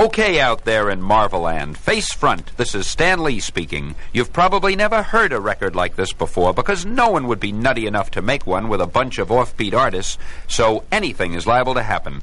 Okay, out there in Marveland, face front, this is Stan Lee speaking. You've probably never heard a record like this before because no one would be nutty enough to make one with a bunch of offbeat artists, so anything is liable to happen.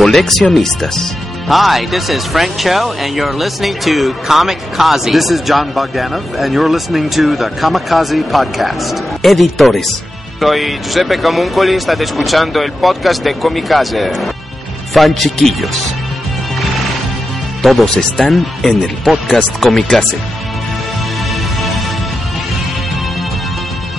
Coleccionistas. Hi, this is Frank Cho, and you're listening to Comic Kazi. This is John Bogdanov, and you're listening to the Kamikaze Podcast. Editores. Soy Giuseppe Camuncoli, estate escuchando el podcast de Comicase. Fan chiquillos. Todos están en el podcast Comicase.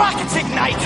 Rockets ignite.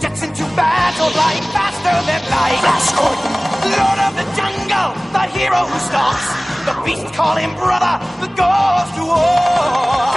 Jets into battle, flying faster than light. Flash Gordon. Lord of the jungle, the hero who stalks. The beast call him brother, the goes to war.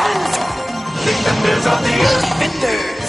Defenders of the earth. Defenders.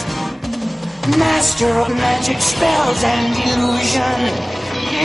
Master of magic spells and illusion.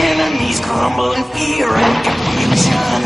Enemies crumble in fear and confusion.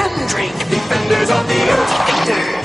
And drink. Defenders of the earth. Defenders.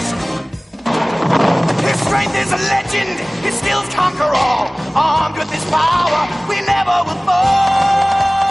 Strength is a legend. His skills conquer all. Armed with his power, we never will fall.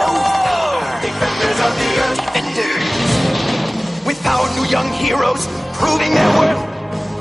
Defenders of the earth. Defenders. With our new young heroes proving their worth.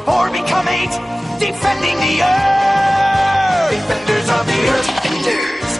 Four become eight. Defending the earth. Defenders of the earth. Defenders.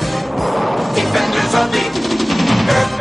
Defenders of the earth.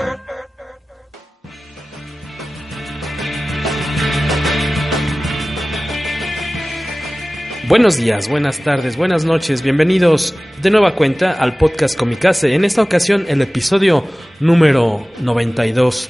Buenos días, buenas tardes, buenas noches, bienvenidos de nueva cuenta al podcast Comicase. En esta ocasión el episodio número 92.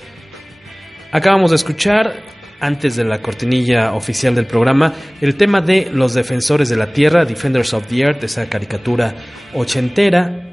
Acabamos de escuchar, antes de la cortinilla oficial del programa, el tema de Los Defensores de la Tierra, Defenders of the Earth, esa caricatura ochentera.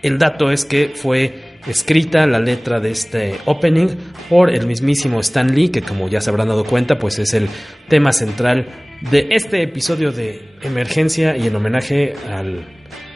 El dato es que fue escrita la letra de este opening por el mismísimo Stan Lee, que como ya se habrán dado cuenta, pues es el tema central de este episodio de emergencia y en homenaje al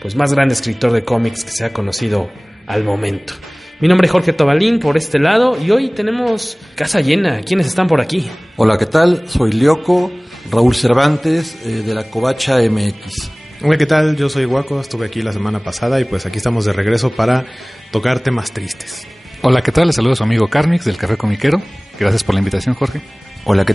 pues más grande escritor de cómics que se ha conocido al momento. Mi nombre es Jorge Tobalín por este lado y hoy tenemos casa llena. ¿Quiénes están por aquí? Hola, ¿qué tal? Soy Lioco, Raúl Cervantes eh, de la Covacha MX. Hola, ¿qué tal? Yo soy Guaco, estuve aquí la semana pasada y pues aquí estamos de regreso para tocar temas tristes. Hola, ¿qué tal? Les saludo a su amigo Carmix del Café Comiquero. Gracias por la invitación, Jorge. Hola, ¿qué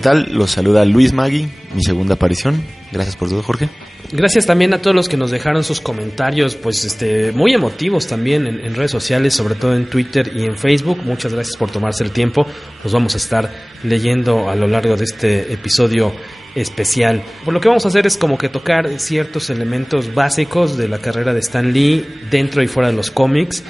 tal? Los saluda Luis Magui, mi segunda aparición. Gracias por todo, Jorge. Gracias también a todos los que nos dejaron sus comentarios, pues este, muy emotivos también en, en, redes sociales, sobre todo en Twitter y en Facebook. Muchas gracias por tomarse el tiempo. Los vamos a estar leyendo a lo largo de este episodio especial. Por lo que vamos a hacer es como que tocar ciertos elementos básicos de la carrera de Stan Lee dentro y fuera de los cómics.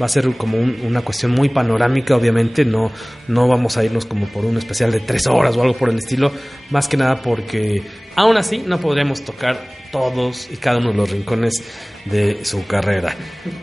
Va a ser como un, una cuestión muy panorámica, obviamente. No, no vamos a irnos como por un especial de tres horas o algo por el estilo. Más que nada porque aún así no podremos tocar todos y cada uno de los rincones de su carrera.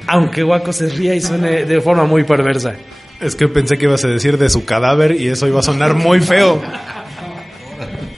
Aunque Waco se ría y suene de forma muy perversa. Es que pensé que ibas a decir de su cadáver y eso iba a sonar muy feo.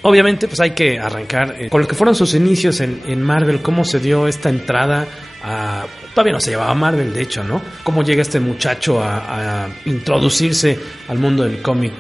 Obviamente, pues hay que arrancar eh, con lo que fueron sus inicios en, Marvel, cómo se dio esta entrada a... Todavía no se llamaba Marvel, de hecho, ¿no? Cómo llega este muchacho a, a introducirse al mundo del cómic.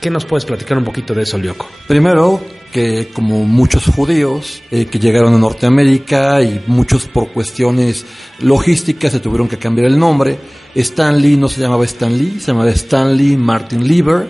¿Qué nos puedes platicar un poquito de eso, Lyoko? Primero, que como muchos judíos eh, que llegaron a Norteamérica y muchos por cuestiones logísticas se tuvieron que cambiar el nombre. Stan Lee no se llamaba Stan Lee, se llamaba Stanley Martin Lieber.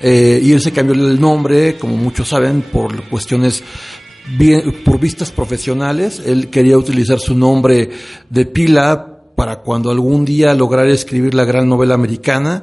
Eh, y él se cambió el nombre, como muchos saben, por cuestiones bien, por vistas profesionales. Él quería utilizar su nombre de pila para cuando algún día lograra escribir la gran novela americana.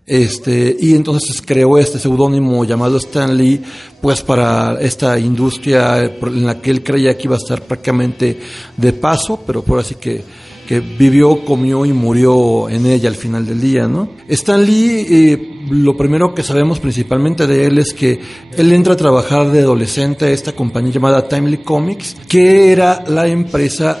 Este, y entonces creó este seudónimo llamado Stan Lee, pues para esta industria en la que él creía que iba a estar prácticamente de paso, pero por así que, que vivió, comió y murió en ella al final del día, ¿no? Stan Lee, eh, lo primero que sabemos principalmente de él es que él entra a trabajar de adolescente a esta compañía llamada Timely Comics, que era la empresa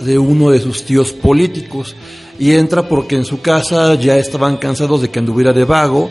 de uno de sus tíos políticos. Y entra porque en su casa ya estaban cansados de que anduviera de vago.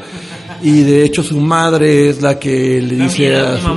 Y de hecho su madre es la que le dice a su,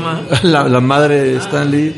la, la, madre de Stanley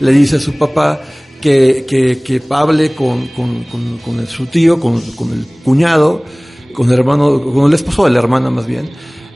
le dice a su papá que, que, que hable con, con, con, con el, su tío, con, con el cuñado, con el hermano, con el esposo de la hermana más bien,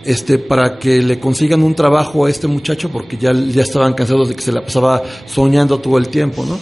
este, para que le consigan un trabajo a este muchacho porque ya, ya estaban cansados de que se la pasaba soñando todo el tiempo, ¿no?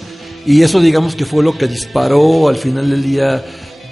Y eso digamos que fue lo que disparó al final del día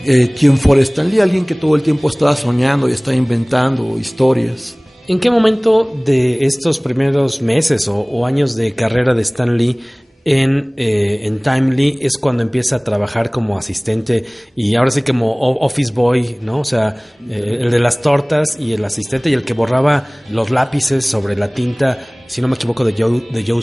eh, quien fuera Stan Lee, alguien que todo el tiempo estaba soñando y estaba inventando historias. ¿En qué momento de estos primeros meses o, o años de carrera de Stan Lee en, eh, en Timely es cuando empieza a trabajar como asistente y ahora sí como office boy, ¿no? O sea, eh, el de las tortas y el asistente y el que borraba los lápices sobre la tinta, si no me equivoco, de Joe, de Joe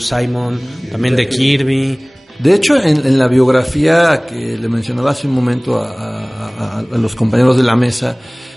Simon, también de Kirby. De hecho, en, en la biografía que le mencionaba hace un momento a, a, los compañeros de la mesa,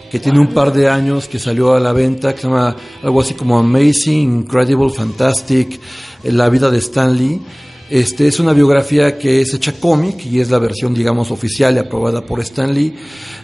que tiene un par de años que salió a la venta, que se llama algo así como Amazing, Incredible, Fantastic, La vida de Stan Lee. Este es una biografía que es hecha cómic y es la versión, digamos, oficial y aprobada por Stan Lee.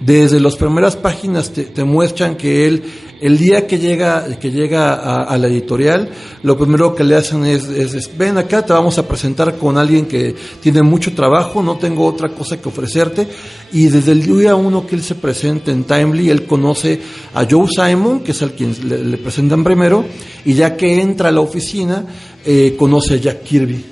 Desde las primeras páginas te, te muestran que él, el día que llega, que llega a, la editorial, lo primero que le hacen es, es, es, ven acá, te vamos a presentar con alguien que tiene mucho trabajo, no tengo otra cosa que ofrecerte. Y desde el día uno que él se presenta en Timely, él conoce a Joe Simon, que es al quien le, le presentan primero, y ya que entra a la oficina, eh, conoce a Jack Kirby.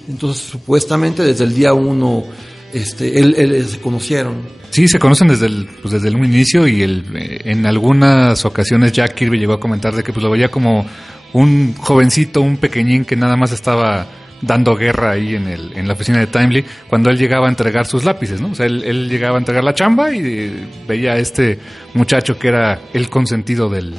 Entonces, supuestamente desde el día uno, este, él, él, se conocieron. Sí, se conocen desde el, pues desde el inicio y el, eh, en algunas ocasiones Jack Kirby llegó a comentar de que pues lo veía como un jovencito, un pequeñín que nada más estaba dando guerra ahí en, el, en la oficina de Timely cuando él llegaba a entregar sus lápices, ¿no? O sea, él, llegaba a entregar la chamba y eh, veía a este muchacho que era el consentido del,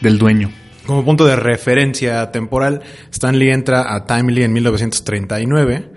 del dueño. Como punto de referencia temporal, Stan Lee entra a Timely en 1939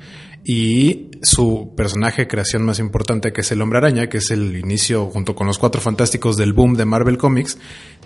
y su personaje creación más importante, que es el Hombre Araña, que es el inicio junto con los Cuatro Fantásticos del boom de Marvel Comics,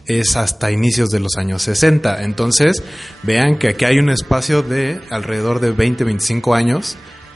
es hasta inicios de los años 60. Entonces, vean que aquí hay un espacio de alrededor de 20-25 años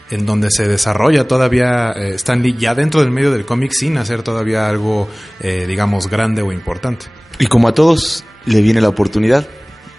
en donde se desarrolla todavía eh, Stan Lee ya dentro del medio del cómic sin hacer todavía algo, eh, digamos, grande o importante. Y como a todos le viene la oportunidad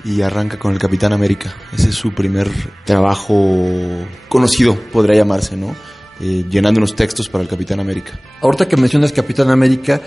y arranca con el Capitán América. Ese es su primer trabajo conocido, podría llamarse, ¿no? Eh, llenando unos textos para el Capitán América. Ahorita que mencionas Capitán América,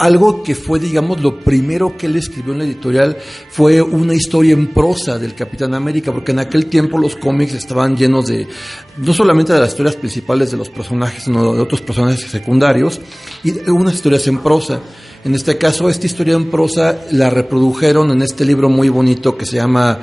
algo que fue, digamos, lo primero que él escribió en la editorial fue una historia en prosa del Capitán América, porque en aquel tiempo los cómics estaban llenos de, no solamente de las historias principales de los personajes, sino de otros personajes secundarios, y unas historias en prosa. En este caso, esta historia en prosa la reprodujeron en este libro muy bonito que se llama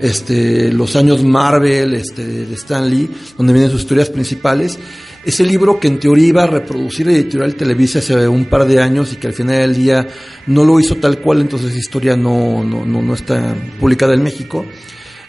este, Los años Marvel este, de Stan Lee, donde vienen sus historias principales. Ese libro que en teoría iba a reproducir Editorial Televisa hace un par de años y que al final del día no lo hizo tal cual, entonces esa historia no, no, no, no está publicada en México.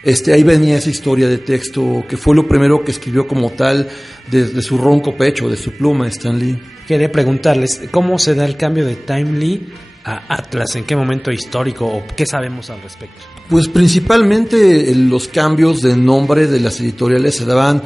Este, ahí venía esa historia de texto que fue lo primero que escribió como tal desde su ronco pecho, de su pluma, Stan Lee. Quería preguntarles, ¿cómo se da el cambio de Timely a Atlas? ¿En qué momento histórico o qué sabemos al respecto? Pues principalmente los cambios de nombre de las editoriales se daban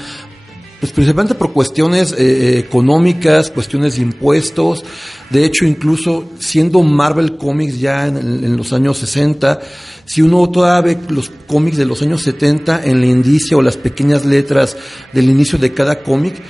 pues principalmente por cuestiones eh, económicas, cuestiones de impuestos. De hecho, incluso siendo Marvel Comics ya en, los años 60, si uno todavía ve los cómics de los años 70 en el indicio o las pequeñas letras del inicio de cada cómic,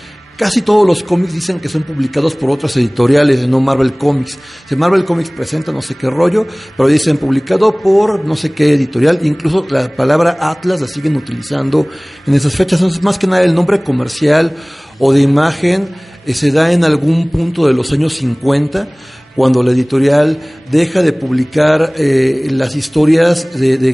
Casi todos los cómics dicen que son publicados por otras editoriales, no Marvel Comics. Si Marvel Comics presenta no sé qué rollo, pero dicen publicado por no sé qué editorial. Incluso la palabra Atlas la siguen utilizando en esas fechas. Entonces, más que nada, el nombre comercial o de imagen eh, se da en algún punto de los años 50 cuando la editorial deja de publicar eh, las historias de, de,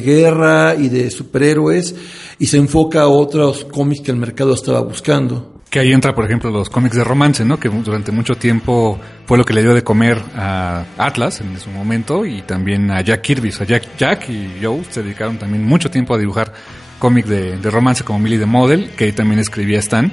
guerra y de superhéroes y se enfoca a otros cómics que el mercado estaba buscando. Que ahí entra, por ejemplo, los cómics de romance, ¿no? Que durante mucho tiempo fue lo que le dio de comer a Atlas en su momento y también a Jack Kirby. O sea, Jack, Jack y Joe se dedicaron también mucho tiempo a dibujar cómics de, de, romance como Millie the Model, que ahí también escribía Stan.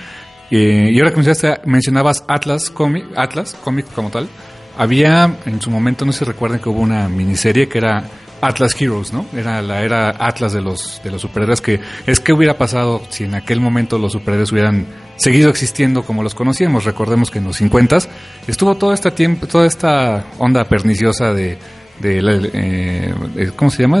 Eh, y ahora que mencionabas Atlas Comic, Atlas Comic como tal, había en su momento, no sé si recuerdan que hubo una miniserie que era Atlas Heroes, ¿no? Era la era Atlas de los, de los superhéroes que es que hubiera pasado si en aquel momento los superhéroes hubieran seguido existiendo como los conocíamos. Recordemos que en los 50 estuvo todo este tiempo, toda esta onda perniciosa de, de, eh, ¿cómo se llama?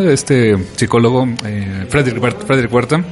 Este psicólogo, eh, Frederick, Frederick Wertham,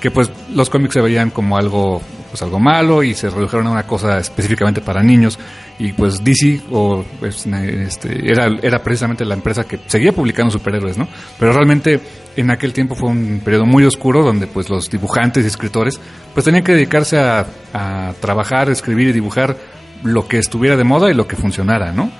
que pues los cómics se veían como algo pues algo malo y se redujeron a una cosa específicamente para niños y pues DC o pues, este, era, era precisamente la empresa que seguía publicando superhéroes, ¿no? Pero realmente en aquel tiempo fue un periodo muy oscuro donde pues los dibujantes y escritores pues tenían que dedicarse a, a trabajar, escribir y dibujar lo que estuviera de moda y lo que funcionara, ¿no?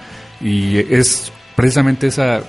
Y es precisamente esa...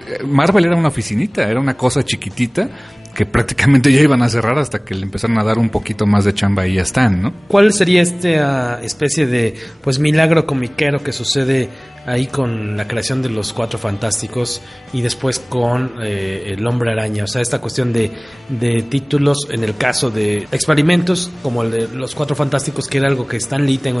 Marvel era una oficinita, era una cosa chiquitita que prácticamente ya iban a cerrar hasta que le empezaron a dar un poquito más de chamba y ya están, ¿no? ¿Cuál sería esta especie de pues milagro comiquero que sucede ahí con la creación de los Cuatro Fantásticos y después con eh, el Hombre Araña? O sea, esta cuestión de, de títulos en el caso de experimentos como el de los Cuatro Fantásticos, que era algo que Stan Lee, tengo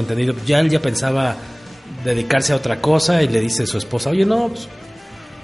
entendido, ya él ya pensaba dedicarse a otra cosa y le dice a su esposa, oye, no, pues,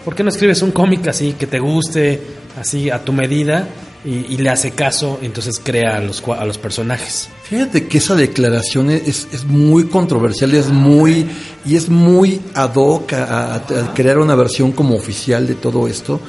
¿por qué no escribes un cómic así que te guste, así a tu medida? Y, le hace caso, entonces crea a los, a los personajes. Fíjate que esa declaración es, es muy controversial, es muy y es muy ad hoc a, a, crear una versión como oficial de todo esto,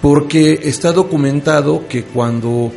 porque está documentado que cuando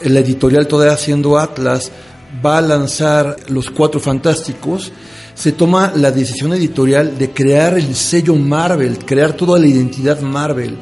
el editorial todavía haciendo Atlas va a lanzar los Cuatro Fantásticos, se toma la decisión editorial de crear el sello Marvel, crear toda la identidad Marvel.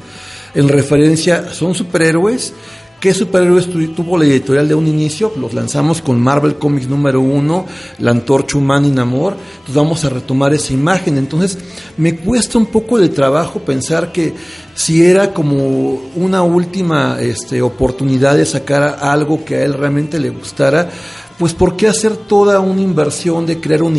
En referencia, son superhéroes. ¿Qué superhéroes tuvo la editorial de un inicio? Los lanzamos con Marvel Comics número uno, la antorcha humana y Namor. Entonces vamos a retomar esa imagen. Entonces me cuesta un poco de trabajo pensar que si era como una última este, oportunidad de sacar algo que a él realmente le gustara, pues ¿por qué hacer toda una inversión de crear una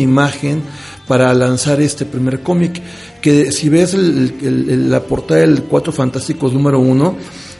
imagen para lanzar este primer cómic? Que si ves el, la portada del Cuatro Fantásticos número uno,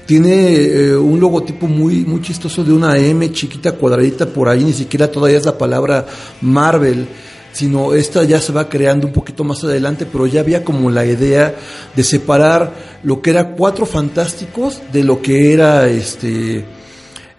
tiene eh, un logotipo muy, muy chistoso de una M chiquita cuadradita por ahí, ni siquiera todavía es la palabra Marvel sino esta ya se va creando un poquito más adelante, pero ya había como la idea de separar lo que era cuatro fantásticos de lo que era este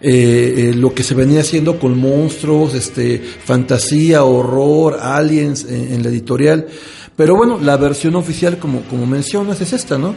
eh, eh, lo que se venía haciendo con monstruos, este, fantasía, horror, aliens en, en, la editorial. Pero bueno, la versión oficial, como, como mencionas, es esta, ¿no?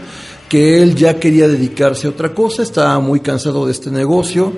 Que él ya quería dedicarse a otra cosa, estaba muy cansado de este negocio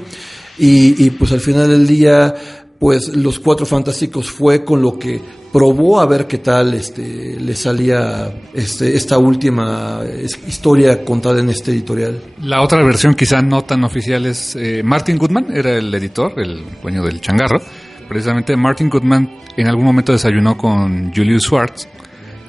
y, y pues al final del día pues los cuatro fantásticos fue con lo que probó a ver qué tal este le salía este esta última historia contada en este editorial. La otra versión quizá no tan oficial es eh, Martin Goodman era el editor, el dueño del changarro. Precisamente Martin Goodman en algún momento desayunó con Julius Schwartz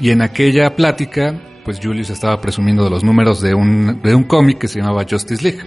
y en aquella plática pues Julius estaba presumiendo de los números de un de un cómic que se llamaba Justice League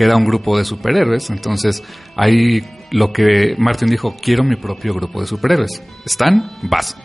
que era un grupo de superhéroes. Entonces, ahí lo que Martin dijo, quiero mi propio grupo de superhéroes. ¿Están? Vas.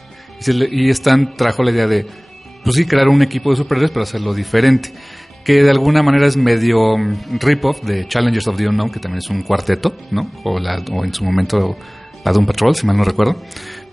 Y Stan trajo la idea de, pues sí, crear un equipo de superhéroes, pero hacerlo diferente. Que de alguna manera es medio rip-off de Challengers of the Unknown, que también es un cuarteto, ¿no? O, la, o en su momento la Doom Patrol, si mal no recuerdo.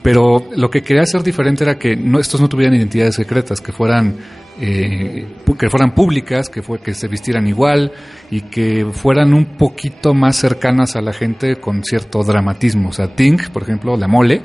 Pero lo que quería hacer diferente era que no, estos no tuvieran identidades secretas, que fueran eh, que fueran públicas, que fue que se vistieran igual y que fueran un poquito más cercanas a la gente con cierto dramatismo. O sea, Tink, por ejemplo, la mole,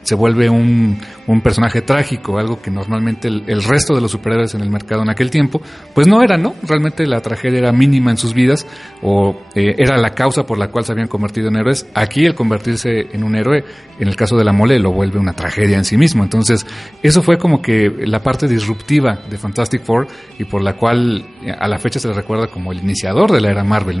se vuelve un, un, personaje trágico, algo que normalmente el, resto de los superhéroes en el mercado en aquel tiempo, pues no era, ¿no? Realmente la tragedia era mínima en sus vidas o eh, era la causa por la cual se habían convertido en héroes. Aquí el convertirse en un héroe, en el caso de la mole, lo vuelve una tragedia en sí mismo. Entonces, eso fue como que la parte disruptiva de Fantastic Four y por la cual a la fecha se le recuerda como el iniciador de la era Marvel,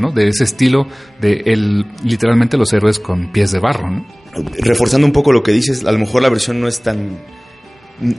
¿no? De ese estilo de el, literalmente los héroes con pies de barro, ¿no? Reforzando un poco lo que dices, a lo mejor la versión no es tan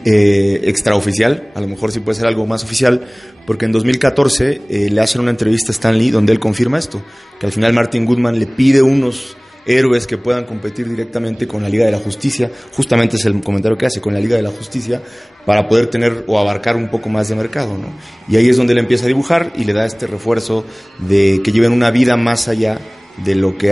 eh, extraoficial, a lo mejor sí puede ser algo más oficial, porque en 2014 eh, le hacen una entrevista a Stan Lee donde él confirma esto, que al final Martin Goodman le pide unos héroes que puedan competir directamente con la Liga de la Justicia, justamente es el comentario que hace, con la Liga de la Justicia, para poder tener o abarcar un poco más de mercado, ¿no? Y ahí es donde él empieza a dibujar y le da este refuerzo de que lleven una vida más allá de lo que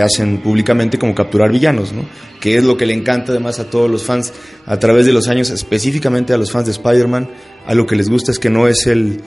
hacen públicamente como capturar villanos, ¿no? Que es lo que le encanta además a todos los fans a través de los años, específicamente a los fans de Spider-Man, a lo que les gusta es que no es el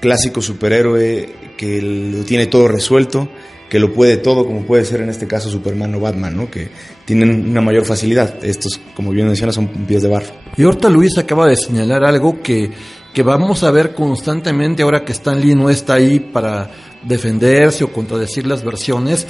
clásico superhéroe que lo tiene todo resuelto, que lo puede todo, como puede ser en este caso Superman o Batman, ¿no? que tienen una mayor facilidad. Estos, como bien mencionas, son pies de barro. Y ahorita Luis acaba de señalar algo que, que vamos a ver constantemente ahora que Stan Lee no está ahí para defenderse o contradecir las versiones.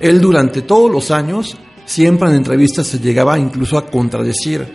Él durante todos los años, siempre en entrevistas se llegaba incluso a contradecir.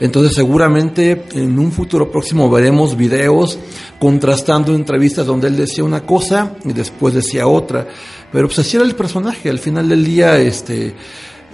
Entonces seguramente en un futuro próximo veremos videos contrastando entrevistas donde él decía una cosa y después decía otra. Pero pues así era el personaje. Al final del día, este,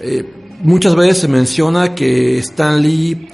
eh, muchas veces se menciona que Stan Lee,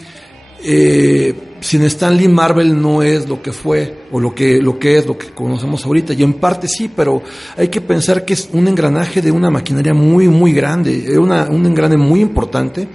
eh, sin Stan Lee Marvel no es lo que fue o lo que, lo que es, lo que conocemos ahorita. Y en parte sí, pero hay que pensar que es un engranaje de una maquinaria muy, muy grande, una, un engrane muy importante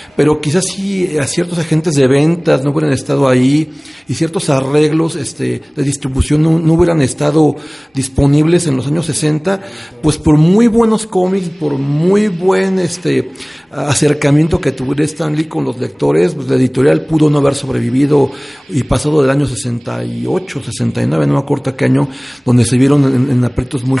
pero quizás sí a ciertos agentes de ventas no hubieran estado ahí y ciertos arreglos este, de distribución no, hubieran estado disponibles en los años 60, pues por muy buenos cómics, por muy buen este acercamiento que tuviera Stanley con los lectores, pues la editorial pudo no haber sobrevivido y pasado del año 68, 69, no me acuerdo qué año, donde se vieron en, en aprietos muy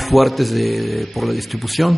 fuertes de, por la distribución.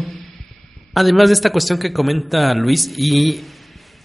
Además de esta cuestión que comenta Luis y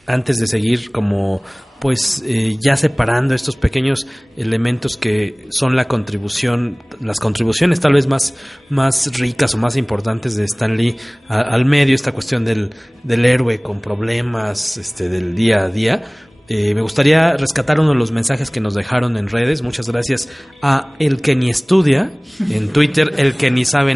antes de seguir como pues eh, ya separando estos pequeños elementos que son la contribución, las contribuciones tal vez más, más ricas o más importantes de Stan Lee al medio, esta cuestión del, del héroe con problemas este, del día a día. Eh, me gustaría rescatar uno de los mensajes que nos dejaron en redes. Muchas gracias a El que ni estudia, en Twitter, El que ni sabe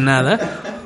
nada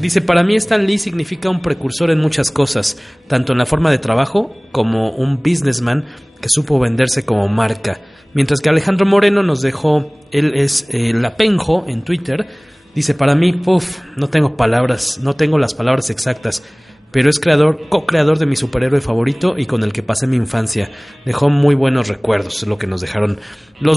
Dice, para mí Stan Lee significa un precursor en muchas cosas, tanto en la forma de trabajo como un businessman que supo venderse como marca. Mientras que Alejandro Moreno nos dejó, él es el apenjo en Twitter, dice, para mí, puff, no tengo palabras, no tengo las palabras exactas, pero es creador, co-creador de mi superhéroe favorito y con el que pasé mi infancia. Dejó muy buenos recuerdos, lo que nos dejaron los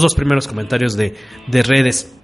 dos primeros comentarios de, de redes.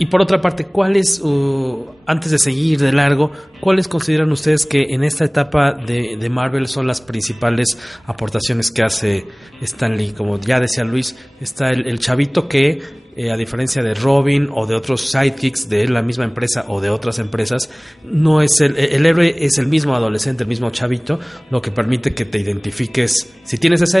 Y por otra parte, ¿cuáles, uh, antes de seguir de largo, cuáles consideran ustedes que en esta etapa de, Marvel son las principales aportaciones que hace Stan Lee? Como ya decía Luis, está el, chavito que, eh, a diferencia de Robin o de otros sidekicks de la misma empresa o de otras empresas, no es el héroe es el mismo adolescente, el mismo chavito, lo que permite que te identifiques, si tienes esa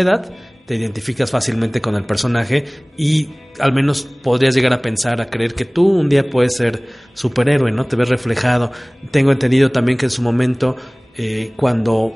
edad, te identificas fácilmente con el personaje y al menos podrías llegar a pensar, a creer que tú un día puedes ser superhéroe, ¿no? Te ves reflejado. Tengo entendido también que en su momento, eh, cuando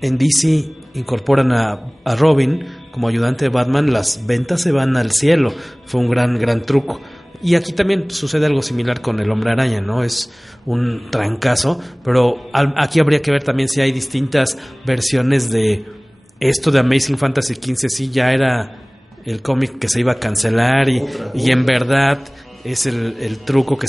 en DC incorporan a, a, Robin como ayudante de Batman, las ventas se van al cielo. Fue un gran, gran truco. Y aquí también sucede algo similar con el hombre araña, ¿no? Es un trancazo, pero aquí habría que ver también si hay distintas versiones de esto de Amazing Fantasy XV sí ya era el cómic que se iba a cancelar y, y en verdad es el, truco que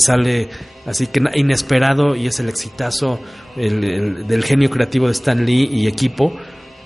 sale así que inesperado y es el exitazo del genio creativo de Stan Lee y equipo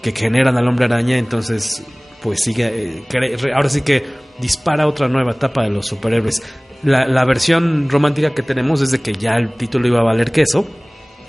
que generan al hombre araña entonces pues sigue eh, ahora sí que dispara otra nueva etapa de los superhéroes. La, la versión romántica que tenemos es de que ya el título iba a valer queso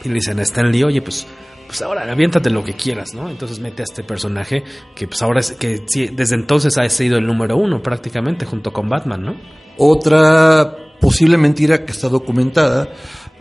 y le dicen a Stan Lee oye pues pues ahora aviéntate lo que quieras, ¿no? Entonces mete a este personaje que pues ahora es que desde entonces ha sido el número uno prácticamente junto con Batman, ¿no? Otra posible mentira que está documentada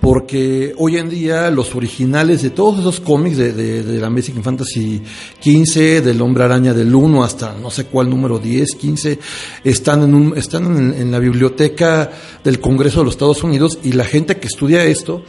porque hoy en día los originales de todos esos cómics de, de, la Amazing Fantasy 15, del Hombre Araña del 1 hasta no sé cuál número 10, 15, están, en, un, están en la biblioteca del Congreso de los Estados Unidos y la gente que estudia esto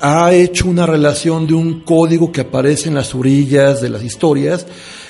ha hecho una relación de un código que aparece en las orillas de las historias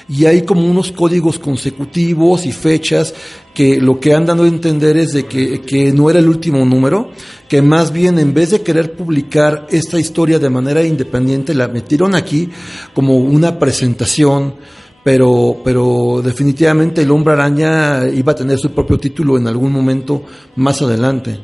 y hay como unos códigos consecutivos y fechas que lo que han dado a entender es de que, que, no era el último número, que más bien en vez de querer publicar esta historia de manera independiente, la metieron aquí como una presentación, pero, pero definitivamente el hombre araña iba a tener su propio título en algún momento más adelante.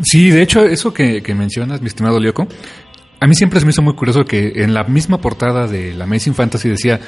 Sí, de hecho, eso que, que mencionas, mi estimado Lioco, a mí siempre se me hizo muy curioso que en la misma portada de la Amazing Fantasy decía,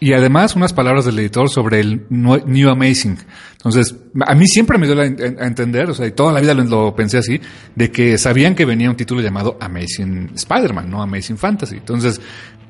y además unas palabras del editor sobre el New Amazing. Entonces, a mí siempre me dio a entender, o sea, y toda la vida lo, pensé así, de que sabían que venía un título llamado Amazing Spider-Man, no Amazing Fantasy. Entonces,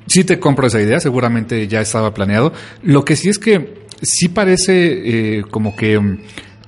sí te compro esa idea, seguramente ya estaba planeado. Lo que sí es que sí parece eh, como que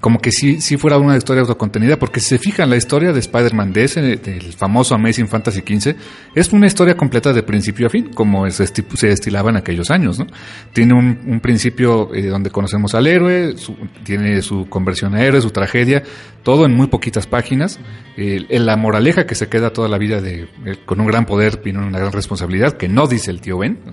como que sí, sí fuera una historia autocontenida, porque si se fijan, la historia de Spider-Man de ese, del famoso Amazing Fantasy XV, es una historia completa de principio a fin, como se, destilaba en aquellos años, ¿no? Tiene un, principio eh, donde conocemos al héroe, su, tiene su conversión a héroe, su tragedia, todo en muy poquitas páginas, eh, la moraleja que se queda toda la vida de, eh, con un gran poder y una gran responsabilidad, que no dice el tío Ben, o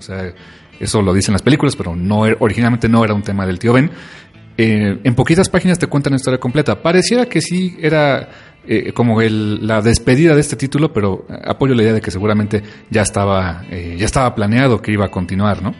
sea, eso lo dicen las películas, pero no originalmente no era un tema del tío Ben, eh, en poquitas páginas te cuentan la historia completa. Pareciera que sí era eh, como el, la despedida de este título, pero apoyo la idea de que seguramente ya estaba, eh, ya estaba planeado que iba a continuar, ¿no?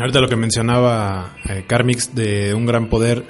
Ahorita lo que mencionaba Carmix de un gran poder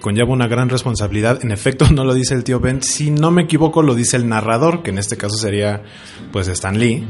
conlleva una gran responsabilidad. En efecto, no lo dice el tío Ben. Si no me equivoco, lo dice el narrador, que en este caso sería pues Stan Lee,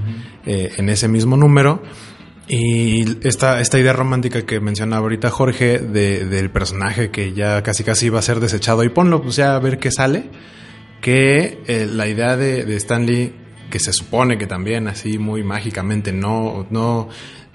en ese mismo número. Y esta, esta idea romántica que mencionaba ahorita Jorge de, del personaje que ya casi casi iba a ser desechado y ponlo pues ya a ver qué sale, que eh, la idea de, de Stanley, que se supone que también así muy mágicamente no, no,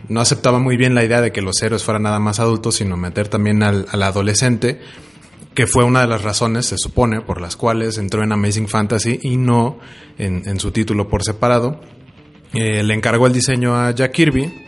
no aceptaba muy bien la idea de que los héroes fueran nada más adultos, sino meter también al, al adolescente, que fue una de las razones, se supone, por las cuales entró en Amazing Fantasy y no en, en su título por separado. Eh, le encargó el diseño a Jack Kirby,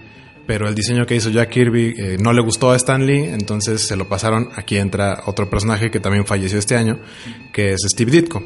pero el diseño que hizo Jack Kirby eh, no le gustó a Stan Lee, entonces se lo pasaron. Aquí entra otro personaje que también falleció este año, que es Steve Ditko.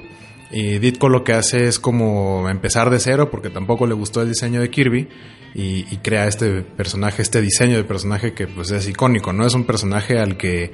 Y Ditko lo que hace es como empezar de cero, porque tampoco le gustó el diseño de Kirby, y, y crea este personaje, este diseño de personaje que pues es icónico, ¿no? Es un personaje al que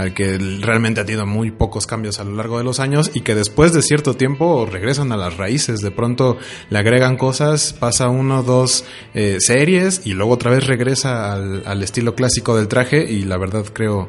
al que realmente ha tenido muy pocos cambios a lo largo de los años y que después de cierto tiempo regresan a las raíces. De pronto le agregan cosas, pasa uno o dos eh, series y luego otra vez regresa al, al estilo clásico del traje y la verdad creo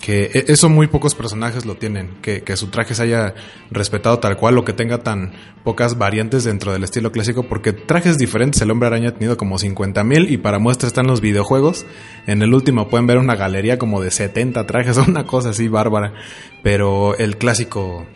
que e, eso muy pocos personajes lo tienen, que, que, su traje se haya respetado tal cual o que tenga tan pocas variantes dentro del estilo clásico, porque trajes diferentes el hombre araña ha tenido como 50 mil y para muestra están los videojuegos. En el último pueden ver una galería como de 70 trajes, una cosa así bárbara, pero el clásico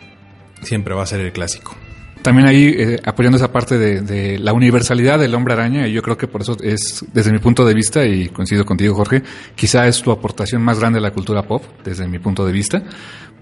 siempre va a ser el clásico también ahí eh, apoyando esa parte de, de, la universalidad del hombre araña, y yo creo que por eso es, desde mi punto de vista, y coincido contigo Jorge, quizá es tu aportación más grande a la cultura pop, desde mi punto de vista,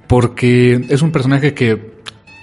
porque es un personaje que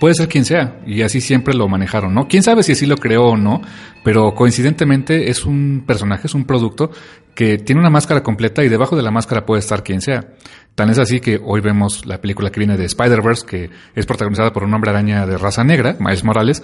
puede ser quien sea, y así siempre lo manejaron, ¿no? Quién sabe si así lo creó o no, pero coincidentemente es un personaje, es un producto que tiene una máscara completa y debajo de la máscara puede estar quien sea. Tan es así que hoy vemos la película que viene de Spider-Verse, que es protagonizada por un hombre araña de raza negra, Miles Morales,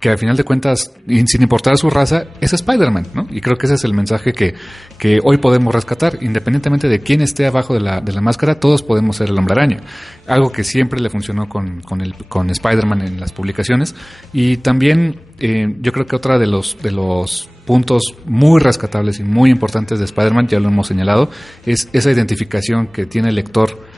que al final de cuentas, sin importar su raza, es Spider-Man, ¿no? Y creo que ese es el mensaje que, que hoy podemos rescatar. Independientemente de quién esté abajo de la, de la máscara, todos podemos ser el hombre araña. Algo que siempre le funcionó con, con, con Spider-Man en las publicaciones. Y también eh, yo creo que otra de los, de los puntos muy rescatables y muy importantes de Spider-Man, ya lo hemos señalado, es esa identificación que tiene el lector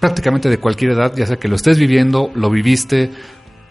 prácticamente de cualquier edad, ya sea que lo estés viviendo, lo viviste,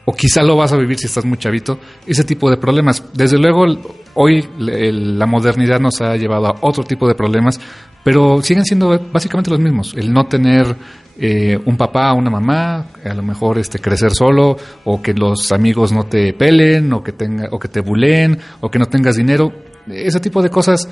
o quizá lo vas a vivir si estás muy chavito, ese tipo de problemas. Desde luego, hoy la modernidad nos ha llevado a otro tipo de problemas, pero siguen siendo básicamente los mismos. El no tener eh, un papá, una mamá, a lo mejor este crecer solo, o que los amigos no te pelen, o que tenga, o que te buleen, o que no tengas dinero. Ese tipo de cosas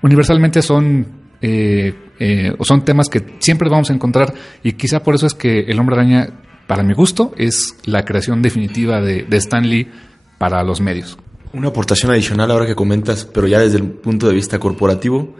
universalmente son eh, eh, son temas que siempre vamos a encontrar y quizá por eso es que el hombre araña para mi gusto, es la creación definitiva de, Stan Lee para los medios. Una aportación adicional ahora que comentas, pero ya desde el punto de vista corporativo,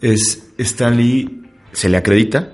es Stan Lee se le acredita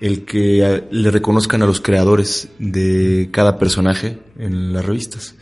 el que le reconozcan a los creadores de cada personaje en las revistas.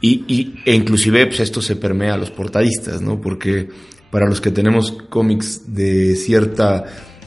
Y, y, e inclusive pues esto se permea a los portadistas, ¿no? Porque para los que tenemos cómics de cierta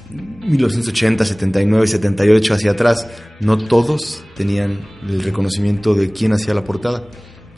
1980, 79, 78 hacia atrás, no todos tenían el reconocimiento de quién hacía la portada,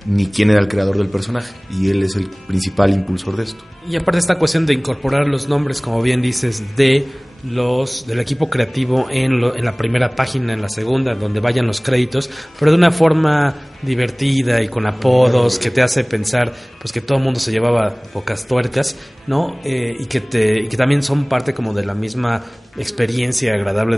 ni quién era el creador del personaje, y él es el principal impulsor de esto. Y aparte esta cuestión de incorporar los nombres, como bien dices, de los del equipo creativo en, lo, en la primera página, en la segunda, donde vayan los créditos, pero de una forma divertida y con apodos que te hace pensar pues que todo el mundo se llevaba pocas tuercas, ¿no? Eh, y que te y que también son parte como de la misma experiencia agradable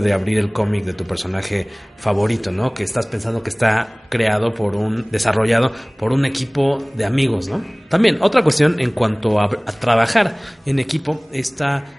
de abrir el cómic de tu personaje favorito, ¿no? Que estás pensando que está creado por un desarrollado por un equipo de amigos, ¿no? También otra cuestión en cuanto a, a trabajar en equipo está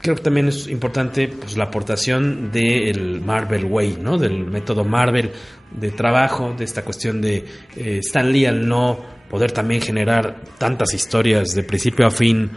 creo que también es importante pues, la aportación del Marvel Way, ¿no? Del método Marvel de trabajo, de esta cuestión de eh, Stan Lee al no poder también generar tantas historias de principio a fin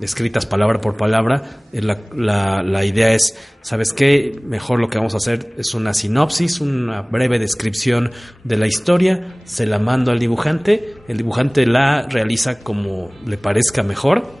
escritas palabra por palabra. Eh, la, idea es, ¿sabes qué? Mejor lo que vamos a hacer es una sinopsis, una breve descripción de la historia, se la mando al dibujante, el dibujante la realiza como le parezca mejor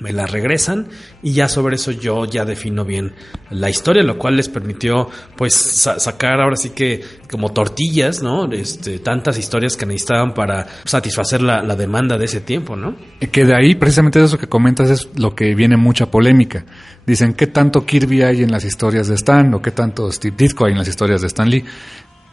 me la regresan y ya sobre eso yo ya defino bien la historia, lo cual les permitió pues sacar ahora sí que como tortillas, ¿no? Este, tantas historias que necesitaban para satisfacer la, demanda de ese tiempo, ¿no? Que de ahí precisamente eso que comentas es lo que viene mucha polémica. Dicen, ¿qué tanto Kirby hay en las historias de Stan o qué tanto Steve Ditko hay en las historias de Stan Lee?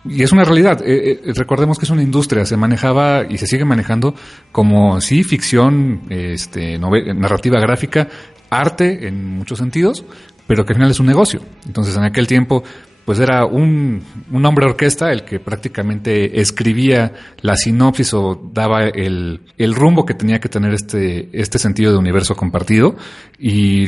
Y es una realidad. Eh, eh, recordemos que es una industria. Se manejaba y se sigue manejando como, sí, ficción, este, narrativa gráfica, arte en muchos sentidos, pero que al final es un negocio. Entonces, en aquel tiempo, pues era un, un hombre orquesta el que prácticamente escribía la sinopsis o daba el, el rumbo que tenía que tener este, este sentido de universo compartido y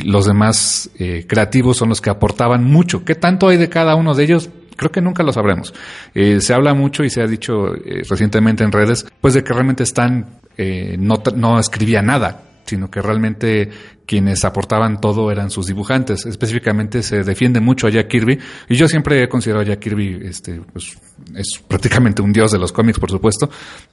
los demás eh, creativos son los que aportaban mucho. ¿Qué tanto hay de cada uno de ellos? Creo que nunca lo sabremos. Eh, se habla mucho y se ha dicho eh, recientemente en redes, pues de que realmente Stan eh, no, no escribía nada, sino que realmente quienes aportaban todo eran sus dibujantes. Específicamente se defiende mucho a Jack Kirby, y yo siempre he considerado a Jack Kirby, este, pues, es prácticamente un dios de los cómics, por supuesto,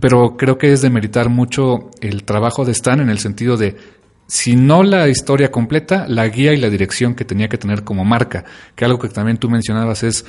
pero creo que es de meritar mucho el trabajo de Stan en el sentido de si no la historia completa, la guía y la dirección que tenía que tener como marca, que algo que también tú mencionabas es,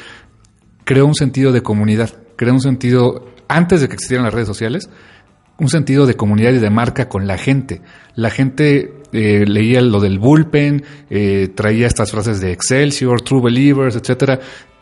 creó un sentido de comunidad, creó un sentido, antes de que existieran las redes sociales, un sentido de comunidad y de marca con la gente. La gente eh, leía lo del bullpen, eh, traía estas frases de Excelsior, True Believers, etcétera.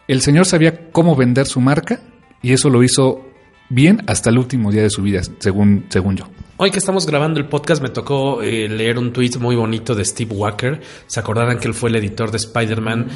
El señor sabía cómo vender su marca y eso lo hizo bien hasta el último día de su vida, según, según yo. Hoy que estamos grabando el podcast me tocó eh, leer un tweet muy bonito de Steve Walker. Se acordarán que él fue el editor de Spider-Man.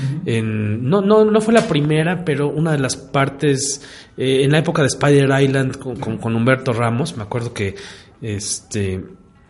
no, no, no fue la primera, pero una de las partes eh, en la época de Spider Island con, con, con, Humberto Ramos. Me acuerdo que este.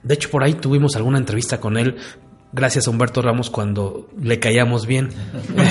De hecho, por ahí tuvimos alguna entrevista con él gracias a Humberto Ramos cuando le caíamos bien.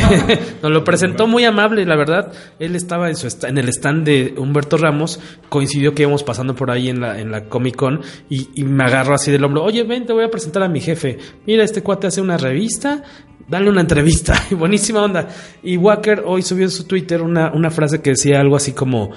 Nos lo presentó muy amable, la verdad. Él estaba en, su en el stand de Humberto Ramos, coincidió que íbamos pasando por ahí en la, en la Comic Con y, y, me agarró así del hombro, oye, ven, te voy a presentar a mi jefe. Mira, este cuate hace una revista, dale una entrevista. Buenísima onda. Y Walker hoy subió en su Twitter una, una frase que decía algo así como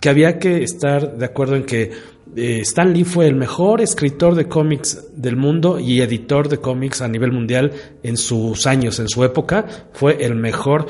que había que estar de acuerdo en que eh, Stan Lee fue el mejor escritor de cómics del mundo y editor de cómics a nivel mundial en sus años, en su época, fue el mejor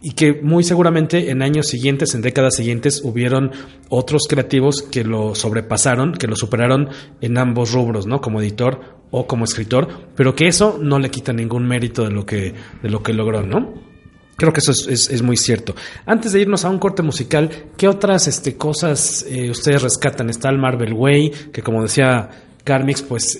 y que muy seguramente en años siguientes, en décadas siguientes, hubieron otros creativos que lo sobrepasaron, que lo superaron en ambos rubros, ¿no? Como editor o como escritor, pero que eso no le quita ningún mérito de lo que, de lo que logró, ¿no? Creo que eso es, es, es, muy cierto. Antes de irnos a un corte musical, ¿qué otras este, cosas eh, ustedes rescatan? Está el Marvel Way, que como decía Carmix, pues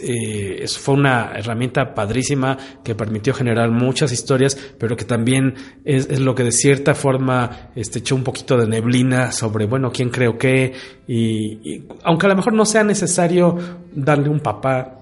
eh, fue una herramienta padrísima que permitió generar muchas historias, pero que también es, lo que de cierta forma este, echó un poquito de neblina sobre, bueno, quién creo qué, y aunque a lo mejor no sea necesario darle un papá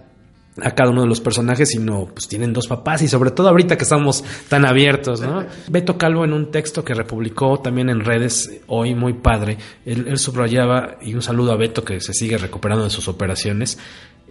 a cada uno de los personajes, sino pues tienen dos papás y sobre todo ahorita que estamos tan abiertos, ¿no? Beto Calvo en un texto que republicó también en redes hoy muy padre, él, él, subrayaba, y un saludo a Beto que se sigue recuperando de sus operaciones,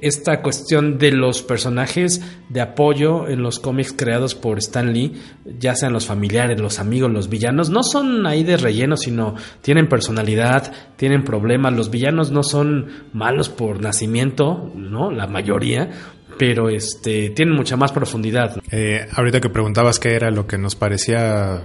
esta cuestión de los personajes de apoyo en los cómics creados por Stan Lee, ya sean los familiares, los amigos, los villanos, no son ahí de relleno, sino tienen personalidad, tienen problemas, los villanos no son malos por nacimiento, ¿no? La mayoría, pero este tienen mucha más profundidad. Eh, ahorita que preguntabas qué era lo que nos parecía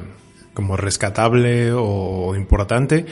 como rescatable o importante,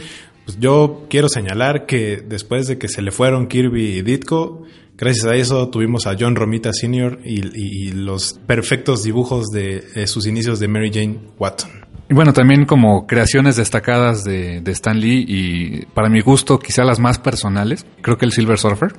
pues yo quiero señalar que después de que se le fueron Kirby y Ditko, Gracias a eso tuvimos a John Romita Sr. y, los perfectos dibujos de, sus inicios de Mary Jane Watson. Y bueno, también como creaciones destacadas de, Stan Lee y para mi gusto quizá las más personales, creo que el Silver Surfer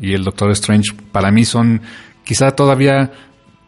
y el Doctor Strange para mí son quizá todavía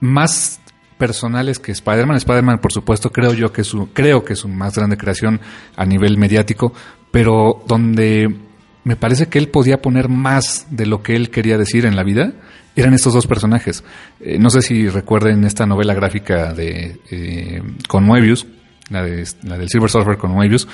más personales que Spider-Man. Spider-Man, por supuesto, creo yo que su, creo que es su más grande creación a nivel mediático, pero donde me parece que él podía poner más de lo que él quería decir en la vida, eran estos dos personajes. Eh, no sé si recuerden esta novela gráfica de eh, con Moebius, la, de, la del Silver Surfer con Moebius.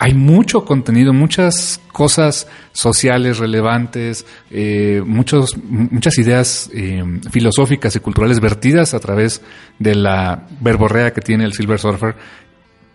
Hay mucho contenido, muchas cosas sociales relevantes, eh, muchos, muchas ideas eh, filosóficas y culturales vertidas a través de la verborrea que tiene el Silver Surfer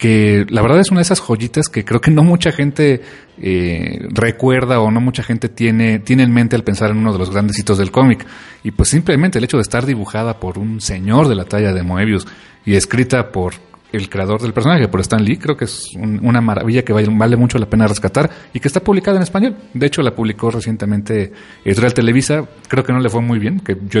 que la verdad es una de esas joyitas que creo que no mucha gente eh, recuerda o no mucha gente tiene, tiene en mente al pensar en uno de los grandes hitos del cómic. Y pues simplemente el hecho de estar dibujada por un señor de la talla de Moebius y escrita por el creador del personaje, por Stan Lee, creo que es un, una maravilla que vale, vale, mucho la pena rescatar y que está publicada en español. De hecho, la publicó recientemente Editorial Televisa. Creo que no le fue muy bien, que yo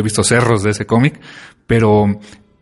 he visto cerros de ese cómic, pero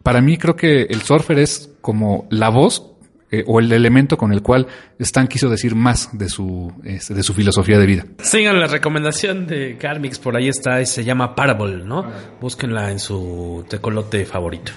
para mí creo que el Surfer es como la voz eh, o el elemento con el cual Stan quiso decir más de su, este, de su filosofía de vida. Sigan la recomendación de Carmix, por ahí está, se llama Parable, ¿no? Búsquenla en su tecolote favorito.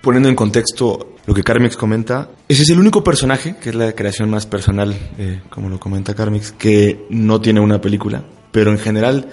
Poniendo en contexto lo que Carmix comenta, ese es el único personaje, que es la creación más personal, eh, como lo comenta Carmix, que no tiene una película, pero en general,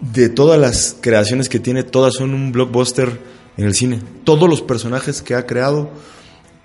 de todas las creaciones que tiene, todas son un blockbuster en el cine. Todos los personajes que ha creado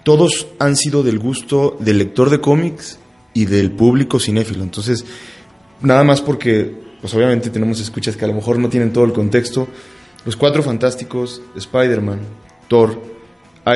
todos han sido del gusto del lector de cómics y del público cinéfilo. Entonces, nada más porque, pues obviamente tenemos escuchas que a lo mejor no tienen todo el contexto. Los Cuatro Fantásticos, Spider-Man, Thor,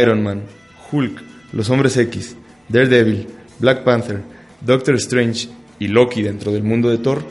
Iron Man, Hulk, Los Hombres X, Daredevil, Black Panther, Doctor Strange y Loki dentro del mundo de Thor,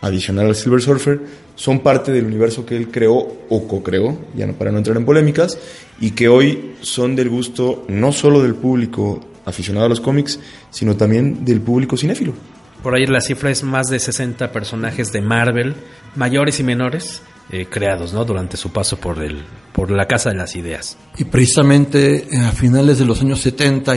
adicional al Silver Surfer, son parte del universo que él creó o co-creó, ya no para no entrar en polémicas, y que hoy son del gusto no solo del público aficionado a los cómics, sino también del público cinéfilo. Por ahí la cifra es más de 60 personajes de Marvel, mayores y menores, eh, creados ¿no? durante su paso por, el, por la Casa de las Ideas. Y precisamente eh, a finales de los años 70,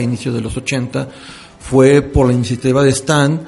inicio de los 80, fue por la iniciativa de Stan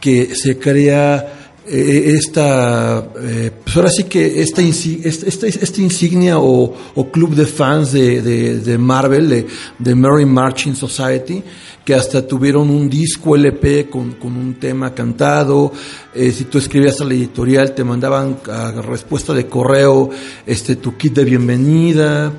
que se crea esta, eh, pues ahora sí que esta, esta, esta insignia o, club de fans de, de, Marvel, de, de, Mary Marching Society, que hasta tuvieron un disco LP con, con un tema cantado, eh, si tú escribías a la editorial te mandaban a respuesta de correo este tu kit de bienvenida,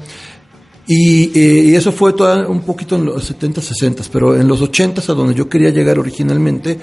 y, eh, y, eso fue todo un poquito en los 70, 60, pero en los 80 a donde yo quería llegar originalmente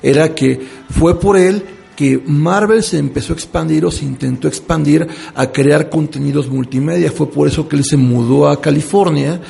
era que fue por él que Marvel se empezó a expandir o se intentó expandir a crear contenidos multimedia. Fue por eso que él se mudó a California,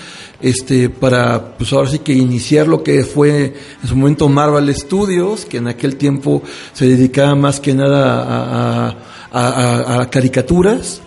este, para, pues ahora sí que iniciar lo que fue en su momento Marvel Studios, que en aquel tiempo se dedicaba más que nada a, a, caricaturas.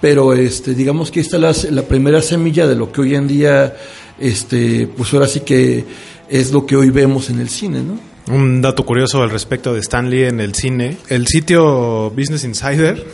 Pero este, digamos que esta es la, la primera semilla de lo que hoy en día, este, pues ahora sí que es lo que hoy vemos en el cine, ¿no? Un dato curioso al respecto de Stanley en el cine. El sitio Business Insider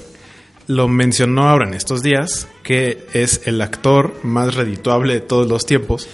lo mencionó ahora en estos días, que es el actor más redituable de todos los tiempos.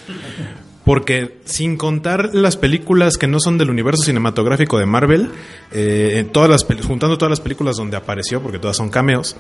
Porque sin contar las películas que no son del universo cinematográfico de Marvel, eh, todas las, juntando todas las películas donde apareció, porque todas son cameos,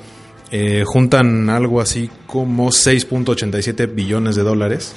eh, juntan algo así como 6.87 billones de dólares.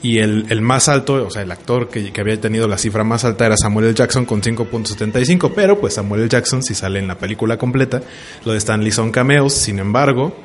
Y el, el, más alto, o sea, el actor que, que, había tenido la cifra más alta era Samuel L. Jackson con 5.75, pero pues Samuel L. Jackson si sale en la película completa. Lo de Stan Lee son cameos, sin embargo,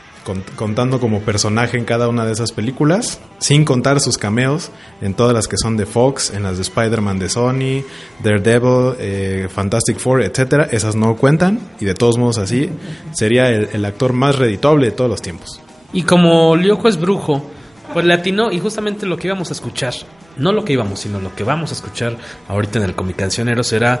con, contando como personaje en cada una de esas películas, sin contar sus cameos en todas las que son de Fox, en las de Spider-Man de Sony, Daredevil, eh, Fantastic Four, etcétera, esas no cuentan y de todos modos así sería el, actor más redituable de todos los tiempos. Y como Liojo es brujo, pues latino y justamente lo que íbamos a escuchar, no lo que íbamos, sino lo que vamos a escuchar ahorita en el Comic Cancionero será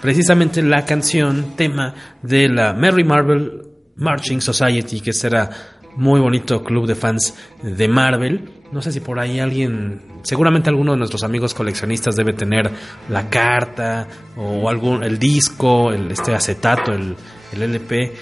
precisamente la canción tema de la Mary Marvel Marching Society, que será muy bonito club de fans de Marvel. No sé si por ahí alguien, seguramente alguno de nuestros amigos coleccionistas debe tener la carta o algún el disco, el este acetato, el, el LP,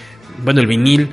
bueno, el vinil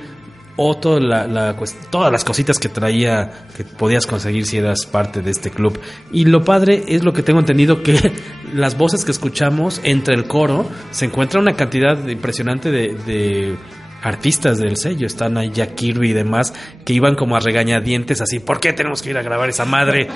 o toda la, la, todas las cositas que traía que podías conseguir si eras parte de este club. Y lo padre es lo que tengo entendido que las voces que escuchamos entre el coro se encuentra una cantidad impresionante de, de artistas del sello. Están ahí Jack Kirby y demás que iban como a regañadientes así, ¿por qué tenemos que ir a grabar esa madre?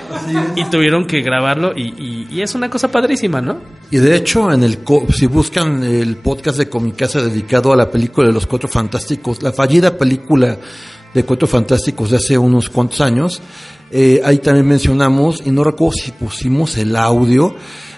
Y tuvieron que grabarlo y, y, y es una cosa padrísima, ¿no? Y de hecho, en el si buscan el podcast de Comicasa dedicado a la película de los Cuatro Fantásticos, la fallida película de Cuatro Fantásticos de hace unos cuantos años, eh, ahí también mencionamos, y no recuerdo si pusimos el audio,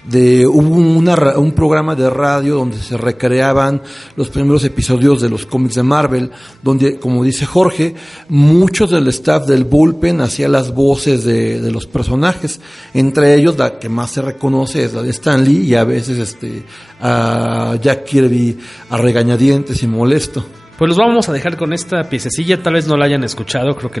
de hubo un programa de radio donde se recreaban los primeros episodios de los cómics de Marvel, donde, como dice Jorge, muchos del staff del bullpen hacía las voces de, de los personajes, entre ellos la que más se reconoce es la de Stan Lee y a veces este a Jack Kirby a regañadientes y molesto. Pues los vamos a dejar con esta piececilla, tal vez no la hayan escuchado, creo que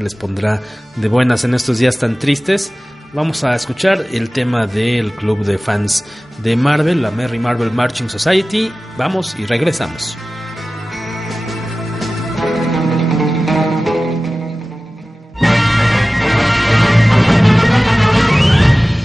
les pondrá de buenas en estos días tan tristes. Vamos a escuchar el tema del club de fans de Marvel, la Merry Marvel Marching Society. Vamos y regresamos.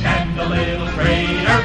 Stand a little straighter,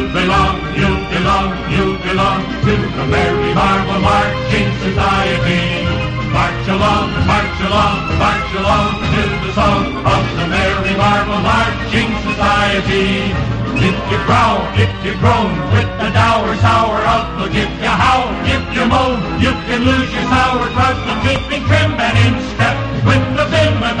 march along, march along to the song of the Merry Marvel Marching Society. If you growl, if you groan, with the dour, sour outlook, if you howl, if you moan, you can lose your sour crust from keeping trim and in step with the vim and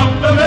of the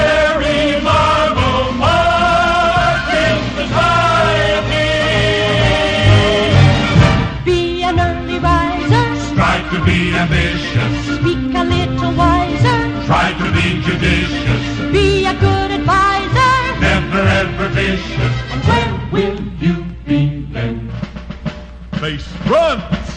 Base runs.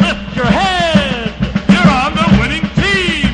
Lift your head. You're on the winning team.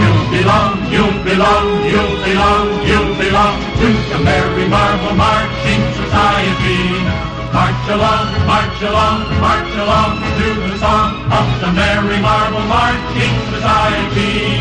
You belong, you belong, you belong, you belong to the Merry Marvel Marching Society. March along, march along, march along to the song of the Merry Marvel Marching Society.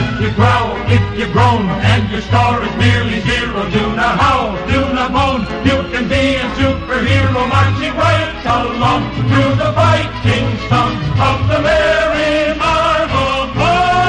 If you growl, if you groan, and your score is merely zero, do not howl, do not moan. You can be a superhero marching right along through the fighting song of the Merry Marvel Marching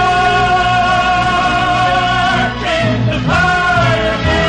Society.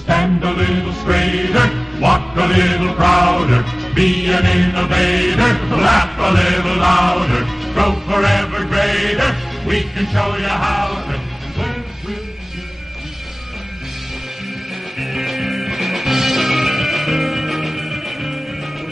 Stand a little straighter, walk a little prouder, be an innovator, laugh a little louder, grow forever. We can show you how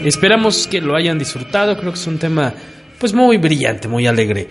Esperamos que lo hayan disfrutado, creo que es un tema pues muy brillante, muy alegre.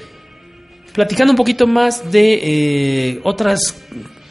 Platicando un poquito más de eh, otras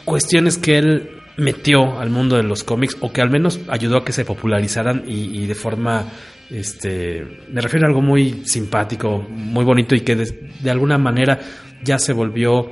cuestiones que él metió al mundo de los cómics o que al menos ayudó a que se popularizaran y de forma este me refiero a algo muy simpático, muy bonito y que de, alguna manera ya se volvió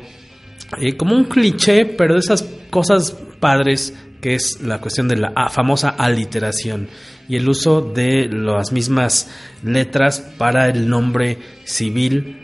eh, como un cliché, pero de esas cosas padres que es la cuestión de la ah, famosa aliteración y el uso de las mismas letras para el nombre civil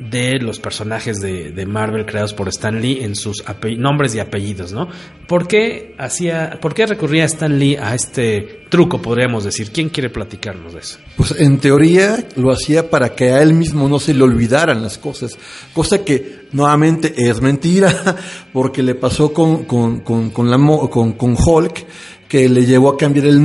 de los personajes de, de Marvel creados por Stan Lee en sus nombres y apellidos, ¿no? ¿Por qué, hacía, ¿Por qué recurría Stan Lee a este truco, podríamos decir? ¿Quién quiere platicarnos de eso? Pues en teoría lo hacía para que a él mismo no se le olvidaran las cosas, cosa que nuevamente es mentira, porque le pasó con, con, con, con, la, con, con Hulk, que le llevó a cambiar el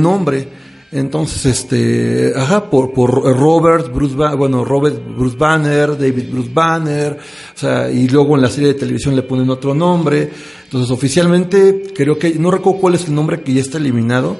nombre. Entonces, este, ajá, por, por Robert Bruce, bueno, Robert Bruce Banner, David Bruce Banner, o sea, y luego en la serie de televisión le ponen otro nombre. Entonces, oficialmente, creo que, no recuerdo cuál es el nombre que ya está eliminado,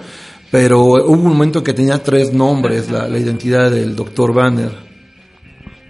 pero hubo un momento que tenía tres nombres, la, la identidad del Dr. Banner.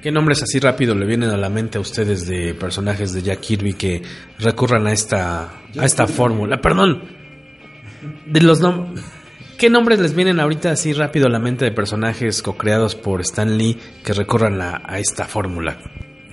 ¿Qué nombres así rápido le vienen a la mente a ustedes de personajes de Jack Kirby que recurran a esta, a esta fórmula? Perdón, de los nombres. ¿Qué nombres les vienen ahorita así rápido a la mente de personajes co-creados por Stan Lee que recurran a, a esta fórmula?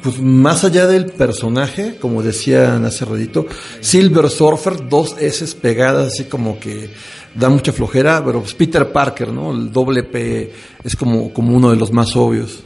Pues más allá del personaje, como decían hace ratito, Silver Surfer, dos S pegadas, así como que da mucha flojera, pero pues Peter Parker, ¿no? El doble P es como, como uno de los más obvios.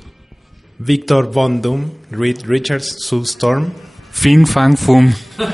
Victor Von Doom, Reed Richards, Sue Storm. Fin Fan Fum.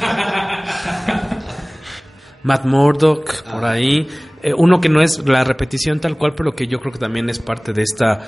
Matt Murdock por ahí. Eh, uno que no es la repetición tal cual, pero que yo creo que también es parte de esta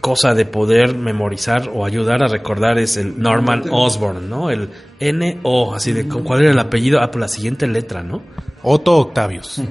cosa de poder memorizar o ayudar a recordar es el Norman Osborn, ¿no? El N-O, así de cuál era el apellido, ah, por la siguiente letra, ¿no? Otto Octavius.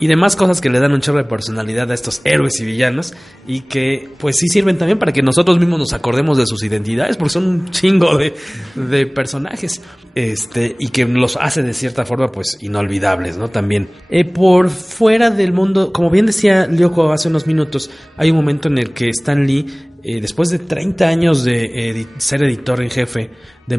Y demás cosas que le dan un chorro de personalidad a estos héroes y villanos y que pues sí sirven también para que nosotros mismos nos acordemos de sus identidades porque son un chingo de, de personajes este y que los hace de cierta forma pues inolvidables, ¿no? También. Eh, por fuera del mundo, como bien decía Lyoko hace unos minutos, hay un momento en el que Stan Lee eh, después de 30 años de ser editor en jefe de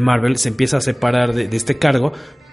Marvel, se empieza a separar de, este cargo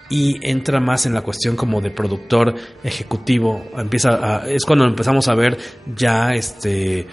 y entra más en la cuestión como de productor ejecutivo. Empieza a, es cuando empezamos a ver ya este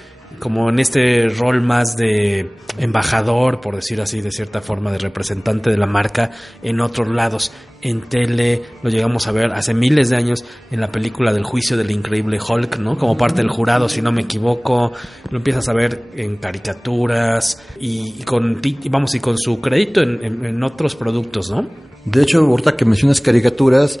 como en este rol más de embajador, por decir así, de cierta forma, de representante de la marca en otros lados. En tele lo llegamos a ver hace miles de años en la película del juicio del increíble Hulk, ¿no? Como parte del jurado, si no me equivoco. Lo empiezas a ver en caricaturas y, con, vamos, y con su crédito en, en, en otros productos, ¿no? De hecho, ahorita que mencionas caricaturas,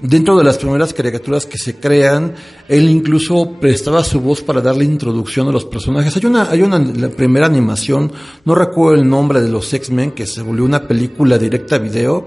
dentro de las primeras caricaturas que se crean, él incluso prestaba su voz para darle introducción a los personajes. Hay una, hay una primera animación, no recuerdo el nombre de los X-Men, que se volvió una película directa a video,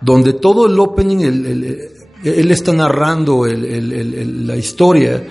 donde todo el opening, el, el, él está narrando la historia.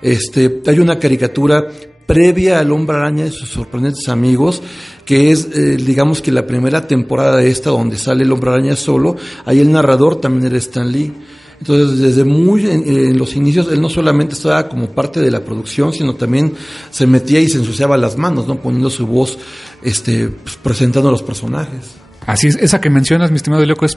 Este, hay una caricatura previa al Hombre Araña y sus sorprendentes amigos, que es, eh, digamos que la primera temporada de esta, donde sale el Hombre Araña solo, ahí el narrador también era Stan Lee. Entonces, desde muy en, en, los inicios, él no solamente estaba como parte de la producción, sino también se metía y se ensuciaba las manos, ¿no? Poniendo su voz, este, pues, presentando a los personajes. Así es, esa que mencionas, mi estimado loco, es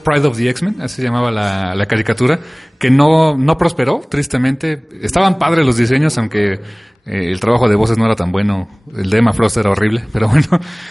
Pride of the X-Men, así se llamaba la, la, caricatura, que no, no prosperó, tristemente. Estaban padres los diseños, aunque eh, el trabajo de voces no era tan bueno, el de Emma Frost era horrible, pero bueno,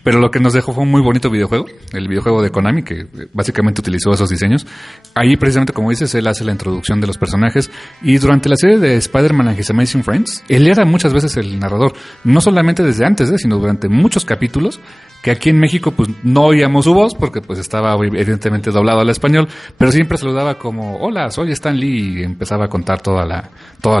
pero lo que nos dejó fue un muy bonito videojuego, el videojuego de Konami, que básicamente utilizó esos diseños. Ahí precisamente, como dices, él hace la introducción de los personajes y durante la serie de Spider-Man and His Amazing Friends, él era muchas veces el narrador, no solamente desde antes, ¿eh? sino durante muchos capítulos, que aquí en México pues no oíamos su voz porque pues estaba evidentemente doblado al español, pero siempre saludaba como, hola, soy Stan Lee y empezaba a contar toda la, toda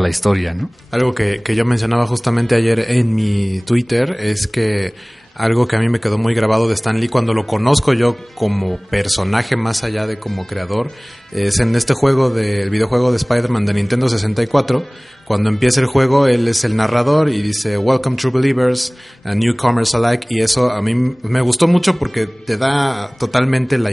la historia, ¿no? Algo que, que yo mencionaba justamente ayer en mi Twitter es que algo que a mí me quedó muy grabado de Stan Lee cuando lo conozco yo como personaje más allá de como creador es en este juego del videojuego de Spider-Man de Nintendo 64 cuando empieza el juego él es el narrador y dice Welcome True Believers and Newcomers Alike y eso a mí me gustó mucho porque te da totalmente la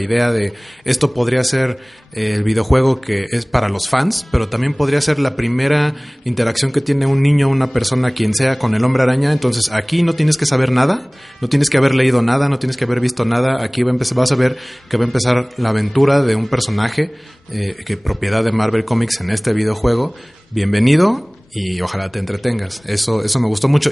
idea de esto podría ser el videojuego que es para los fans pero también podría ser la primera interacción que tiene un niño una persona quien sea con el hombre araña. Entonces aquí no tienes que saber nada no tienes que haber leído nada, no tienes que haber visto nada. Aquí va a empezar, vas a ver que va a empezar la aventura de un personaje eh, que propiedad de Marvel Comics en este videojuego. Bienvenido y ojalá te entretengas. Eso, eso me gustó mucho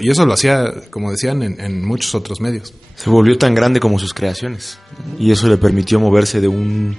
y eso lo hacía, como decían, en, en muchos otros medios. Se volvió tan grande como sus creaciones y eso le permitió moverse de un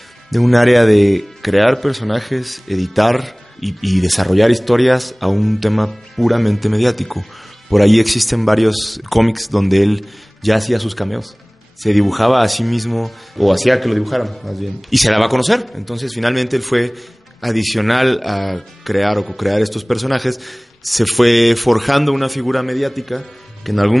de un área de crear personajes, editar y, y desarrollar historias a un tema puramente mediático. Por ahí existen varios cómics donde él ya hacía sus cameos. Se dibujaba a sí mismo, o hacía que lo dibujaran, más bien. Y se daba a conocer. Entonces, finalmente, él fue adicional a crear o co-crear estos personajes. Se fue forjando una figura mediática que en algún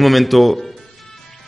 momento,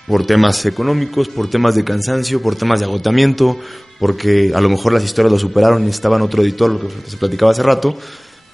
por temas económicos, por temas de cansancio, por temas de agotamiento, porque a lo mejor las historias lo superaron y estaban otro editor, lo que se platicaba hace rato,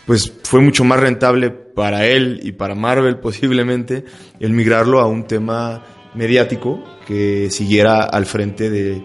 pues fue mucho más rentable para él y para Marvel posiblemente el migrarlo a un tema mediático que siguiera al frente de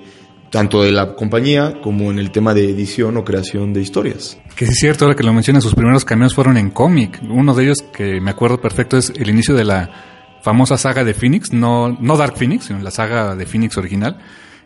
tanto de la compañía como en el tema de edición o creación de historias. Que sí es cierto, ahora que lo mencionas, sus primeros cameos fueron en cómic. Uno de ellos que me acuerdo perfecto es el inicio de la famosa saga de Phoenix, no, no Dark Phoenix, sino la saga de Phoenix original,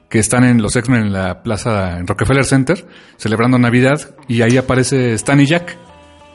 que están en los X-Men en la plaza, en Rockefeller Center, celebrando Navidad, y ahí aparece Stan y Jack,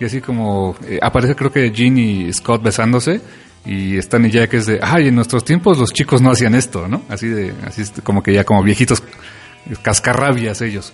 y así como eh, aparece creo que Jean y Scott besándose y Stan y Jack es de, ay, en nuestros tiempos los chicos no hacían esto, ¿no? Así de, así como que ya como viejitos cascarrabias ellos.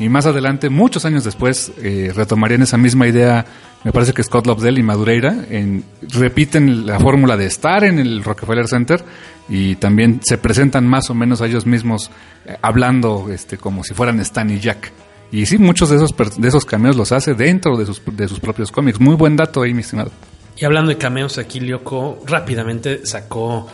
Y más adelante, muchos años después, eh, retomarían esa misma idea, me parece que Scott Lobdell y Madureira, en, repiten la fórmula de estar en el Rockefeller Center y también se presentan más o menos a ellos mismos eh, hablando este, como si fueran Stan y Jack Y sí, muchos de esos, de esos cameos los hace dentro de sus, de sus propios cómics. Muy buen dato ahí, mi estimado. Y hablando de cameos, aquí Lyoko rápidamente sacó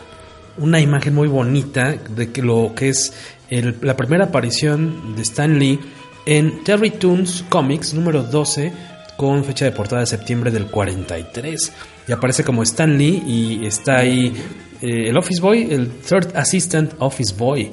una imagen muy bonita de lo que es el, la primera aparición de Stan Lee en Terry Toons Comics número 12 con fecha de portada de septiembre del 43. Y aparece como Stan Lee y está ahí eh, el Office Boy, el Third Assistant Office Boy.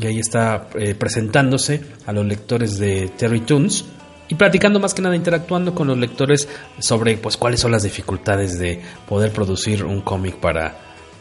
Y ahí está eh, presentándose a los lectores de Terry Toons y platicando más que nada, interactuando con los lectores sobre pues cuáles son las dificultades de poder producir un cómic para,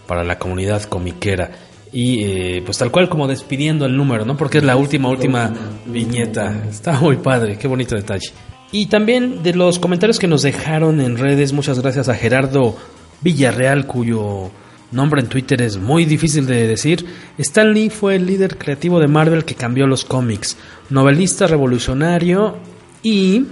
para la comunidad comiquera. Y eh, pues tal cual como despidiendo el número, ¿no? Porque es la última, última viñeta. Está muy padre, qué bonito detalle. Y también de los comentarios que nos dejaron en redes, muchas gracias a Gerardo Villarreal, cuyo nombre en Twitter es muy difícil de decir. Stan Lee fue el líder creativo de Marvel que cambió los cómics, novelista revolucionario y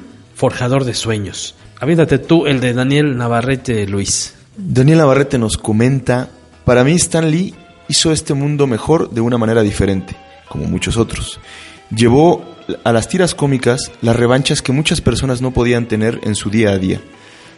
forjador de sueños. Avídate tú el de Daniel Navarrete, Luis. Daniel Navarrete nos comenta, para mí Stan Lee hizo este mundo mejor de una manera diferente, como muchos otros. Llevó a las tiras cómicas las revanchas que muchas personas no podían tener en su día a día,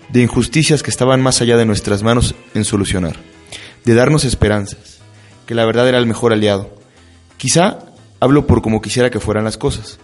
de injusticias que estaban más allá de nuestras manos en solucionar, de darnos esperanzas, que la verdad era el mejor aliado. Quizá hablo por como quisiera que fueran las cosas,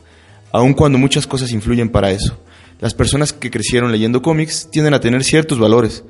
aun cuando muchas cosas influyen para eso. Las personas que crecieron leyendo cómics tienden a tener ciertos valores.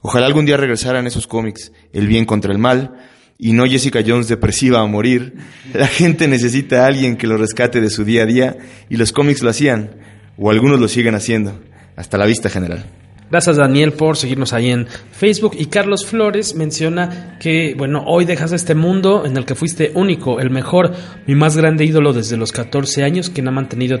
Ojalá algún día regresaran esos cómics, el bien contra el mal, y no Jessica Jones depresiva a morir. La gente necesita a alguien que lo rescate de su día a día, y los cómics lo hacían, o algunos lo siguen haciendo. Hasta la vista general. Gracias Daniel por seguirnos ahí en Facebook. Y Carlos Flores menciona que, bueno, hoy dejas este mundo en el que fuiste único, el mejor, mi más grande ídolo desde los 14 años, quien ha mantenido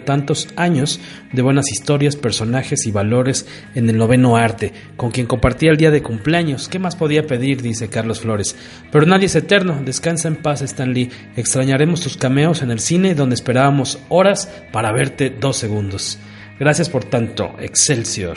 tantos años de buenas historias, personajes y valores en el noveno arte, con quien compartía el día de cumpleaños. ¿Qué más podía pedir? dice Carlos Flores. Pero nadie es eterno. Descansa en paz, Stan Lee. Extrañaremos tus cameos en el cine, donde esperábamos horas para verte dos segundos. Gracias por tanto, Excelsior.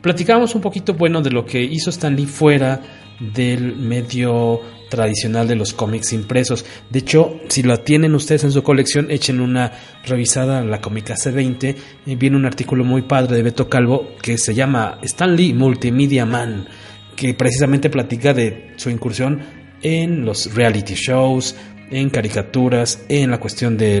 Platicábamos un poquito, bueno, de lo que hizo Stan Lee fuera del medio tradicional de los cómics impresos. De hecho, si lo tienen ustedes en su colección, echen una revisada a la cómica C20. Eh, viene un artículo muy padre de Beto Calvo que se llama Stan Lee Multimedia Man, que precisamente platica de su incursión en los reality shows, en caricaturas, en la cuestión de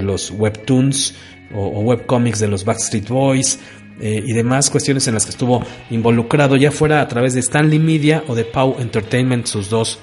los webtoons o, o webcomics de los Backstreet Boys, eh, y demás cuestiones en las que estuvo involucrado, ya fuera a través de Stanley Media o de Pau Entertainment, sus dos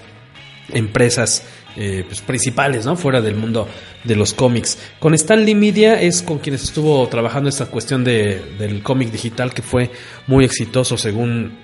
empresas eh, pues, principales, ¿no? Fuera del mundo de los cómics. Con Stanley Media es con quienes estuvo trabajando esta cuestión de, del cómic digital que fue muy exitoso según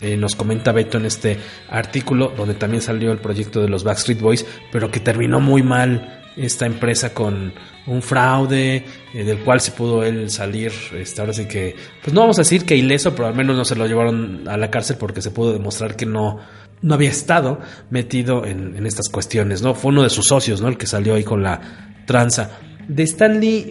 eh, nos comenta Beto en este artículo, donde también salió el proyecto de los Backstreet Boys, pero que terminó muy mal esta empresa con un fraude eh, del cual se pudo él salir este, ahora sí que pues no vamos a decir que ileso pero al menos no se lo llevaron a la cárcel porque se pudo demostrar que no no había estado metido en, en estas cuestiones no fue uno de sus socios no el que salió ahí con la tranza de Stanley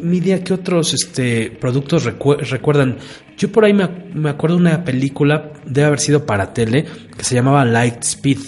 Media, ¿qué otros este, productos recuerdan? Yo por ahí me, me acuerdo una película, debe haber sido para tele, que se llamaba Light Speed.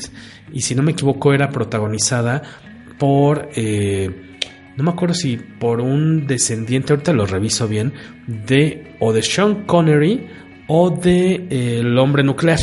Y si no me equivoco, era protagonizada por, eh, no me acuerdo si por un descendiente, ahorita lo reviso bien, de o de Sean Connery o de eh, El hombre nuclear.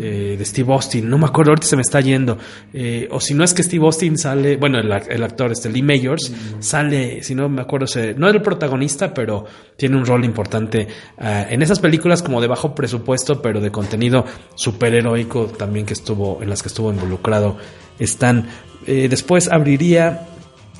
Eh, de Steve Austin, no me acuerdo, ahorita se me está yendo. Eh, o si no es que Steve Austin sale, bueno, el, el actor, este Lee Mayors, sale, si no me acuerdo, se, no era el protagonista, pero tiene un rol importante uh, en esas películas como de bajo presupuesto, pero de contenido superheroico también que estuvo, en las que estuvo involucrado. Están eh, después abriría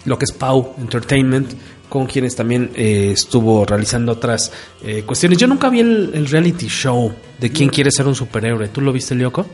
lo que es Pau Entertainment, con quienes también eh, estuvo realizando otras eh, cuestiones. Yo nunca vi el, reality show de quién quiere ser un superhéroe. ¿Tú lo viste, Lyoko?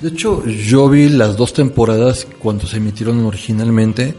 De hecho, yo vi las dos temporadas cuando se emitieron originalmente.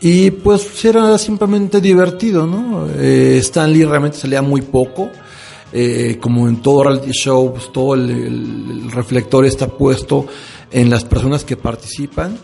Y pues era simplemente divertido, ¿no? Eh, Stan Lee realmente salía muy poco. Eh, como en todo reality show, pues todo el reflector está puesto en las personas que participan.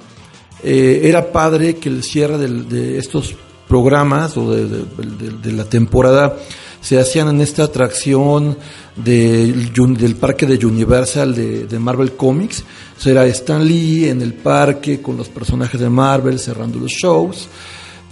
Eh, era padre que el cierre del, de estos programas o de, de, de, de, la temporada se hacían en esta atracción del parque de Universal de, Marvel Comics. O sea, Stan Lee en el parque con los personajes de Marvel cerrando los shows.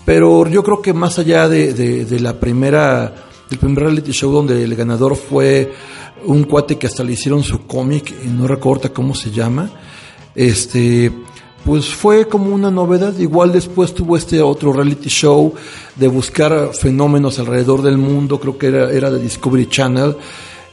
Pero yo creo que más allá de, la primera, del primer reality show donde el ganador fue un cuate que hasta le hicieron su cómic, no recuerdo cómo se llama, este, pues fue como una novedad. Igual después tuvo este otro reality show de buscar fenómenos alrededor del mundo, creo que era, era de Discovery Channel,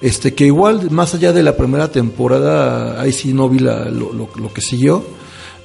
este, que igual, más allá de la primera temporada, ahí sí no vi lo, lo, que siguió,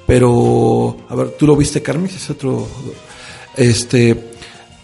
pero, a ver, ¿tú lo viste, Carmen? Es otro, este,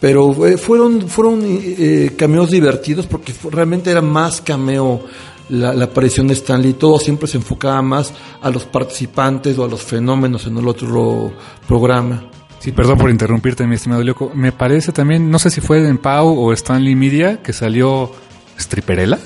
pero fueron, fueron eh, cameos divertidos porque realmente era más cameo la, la, aparición de Stanley. Todo siempre se enfocaba más a los participantes o a los fenómenos en el otro programa. Sí, perdón por interrumpirte, mi estimado Loco. Me parece también, no sé si fue en Pau o Stanley Media, que salió Stripperella.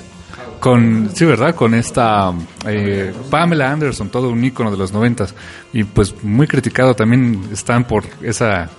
Con, sí, ¿verdad? Con esta eh, Pamela Anderson, todo un ícono de los noventas. Y pues muy criticado también están por esa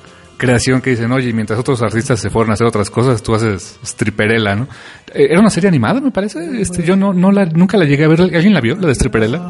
creación que dicen, oye, mientras otros artistas se fueron a hacer otras cosas, tú haces stripperella, ¿no? Eh, Era una serie animada, me parece. Este, yo no, no la, nunca la llegué a ver. ¿Alguien la vio, la de stripperella?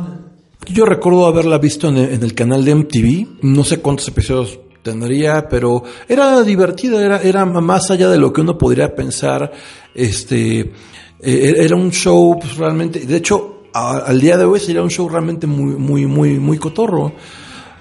Yo recuerdo haberla visto en el, canal de MTV. No sé cuántos episodios tendría, pero era divertida, era, era más allá de lo que uno podría pensar. Este, eh, era un show pues, realmente, de hecho, al día de hoy sería un show realmente muy, muy, muy, muy cotorro.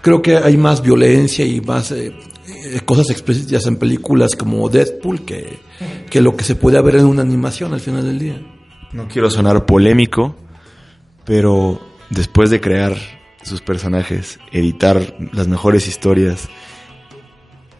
Creo que hay más violencia y más eh, cosas explícitas en películas como Deadpool que, que lo que se puede ver en una animación al final del día. No quiero sonar polémico, pero después de crear sus personajes, editar las mejores historias,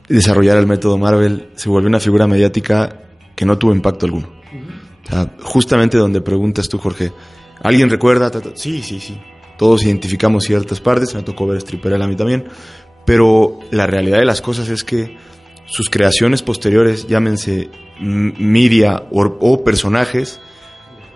desarrollar el método Marvel, se volvió una figura mediática que no tuvo impacto alguno. O sea, justamente donde preguntas tú, Jorge, ¿alguien recuerda? Sí, sí, sí. Todos identificamos ciertas partes, me tocó ver Stripperella a mí también, pero la realidad de las cosas es que sus creaciones posteriores, llámense media o, personajes,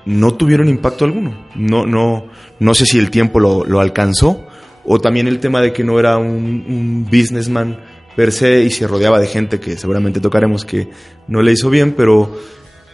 no tuvieron impacto alguno. No, no, no sé si el tiempo lo, lo alcanzó o también el tema de que no era un, un, businessman per se y se rodeaba de gente que seguramente tocaremos que no le hizo bien, pero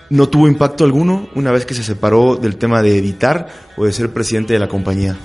no tuvo impacto alguno una vez que se separó del tema de editar o de ser presidente de la compañía.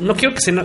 No quiero que suene,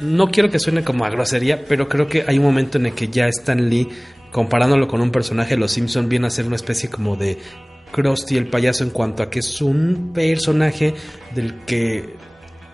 no quiero que suene como a grosería, pero creo que hay un momento en el que ya Stan Lee, comparándolo con un personaje de Los Simpson, viene a ser una especie como de Krusty el payaso en cuanto a que es un personaje del que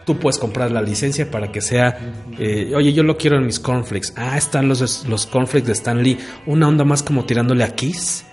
tú puedes comprar la licencia para que sea, eh, oye, yo lo quiero en mis cornflakes. Ah, están los, los cornflakes de Stan Lee. Una onda más como tirándole a Kiss.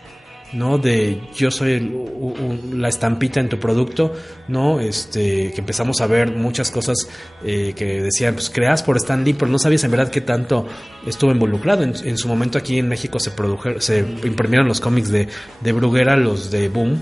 ¿No? De yo soy el, la estampita en tu producto, ¿no? Este, que empezamos a ver muchas cosas eh, que decían, pues creas por Stan Lee, pero no sabías en verdad qué tanto estuvo involucrado. En, en su momento aquí en México se produjeron, se imprimieron los cómics de, de Bruguera, los de Boom,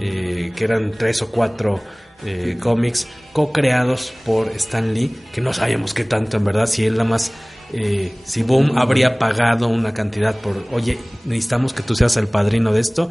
eh, que eran tres o cuatro eh, cómics co-creados por Stan Lee, que no sabíamos qué tanto en verdad, si él nada más eh, si Boom habría pagado una cantidad por, oye, necesitamos que tú seas el padrino de esto.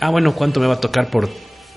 Ah, bueno, ¿cuánto me va a tocar por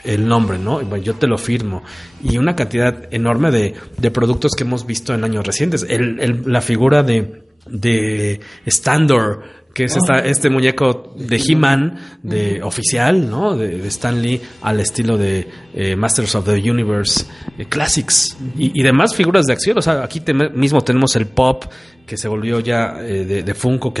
el nombre, no? Bueno, yo te lo firmo. Y una cantidad enorme de, de productos que hemos visto en años recientes. El, el, la figura de, de Standor, que es esta, este muñeco de He-Man, de oficial, ¿no? De, de, Stan Lee al estilo de eh, Masters of the Universe eh, Classics y, y, demás figuras de acción. O sea, aquí te, mismo tenemos el pop que se volvió ya eh, de, de, Funko, que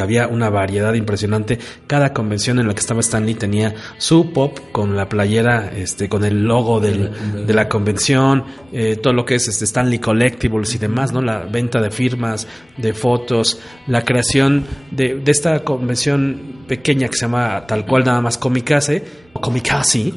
había una variedad impresionante. Cada convención en la que estaba Stan Lee tenía su pop con la playera, este, con el logo del, de la convención, eh, todo lo que es este Stan Lee Collectibles y demás, ¿no? La venta de firmas, de fotos, la creación de, de esta convención pequeña que se llama tal cual nada más Comicase, o Comicasi,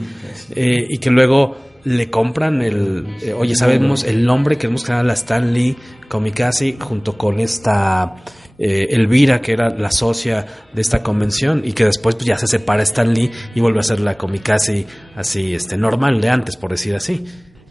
eh, y que luego le compran el, eh, oye, sabemos el nombre, queremos crear la Stan Lee Comicasi junto con esta eh, Elvira, que era la socia de esta convención y que después pues, ya se separa Stan Lee y vuelve a ser la Comicasi así, este, normal de antes, por decir así.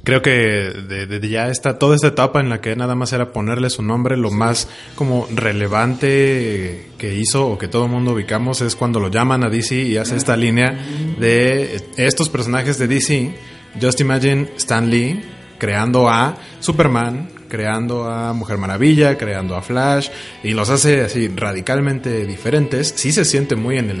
Creo que de, de, ya está toda esta etapa en la que nada más era ponerle su nombre, lo más como relevante que hizo o que todo el mundo ubicamos es cuando lo llaman a DC y hace esta línea de estos personajes de DC. Just imagine Stan Lee creando a Superman, creando a Mujer Maravilla, creando a Flash, y los hace así radicalmente diferentes. Sí se siente muy en el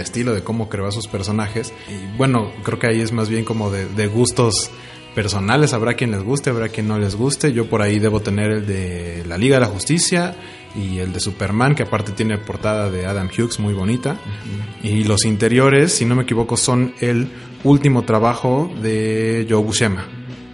estilo de cómo creó a sus personajes. Y bueno, creo que ahí es más bien como de, de gustos personales. Habrá quien les guste, habrá quien no les guste. Yo por ahí debo tener el de la Liga de la Justicia y el de Superman, que aparte tiene portada de Adam Hughes muy bonita. Y los interiores, si no me equivoco, son el último trabajo de Joe Buscema.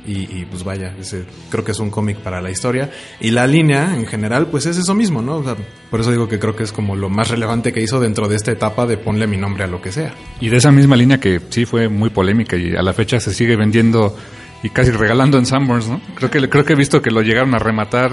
Y, y, pues vaya, ese creo que es un cómic para la historia. Y la línea en general, pues es eso mismo, ¿no? Por eso digo que creo que es como lo más relevante que hizo dentro de esta etapa de ponle mi nombre a lo que sea. Y de esa misma línea que sí fue muy polémica y a la fecha se sigue vendiendo y casi regalando en Sanborns, ¿no? Creo que, creo que he visto que lo llegaron a rematar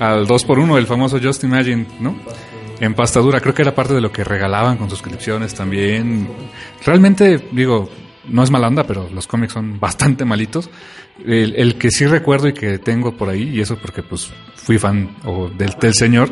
al 2 por 1 el famoso Just Imagine, ¿no? En pastadura, creo que era parte de lo que regalaban con suscripciones también. Realmente, digo, no es mala onda, pero los cómics son bastante malitos. El, el, que sí recuerdo y que tengo por ahí, y eso porque pues fui fan o del, señor,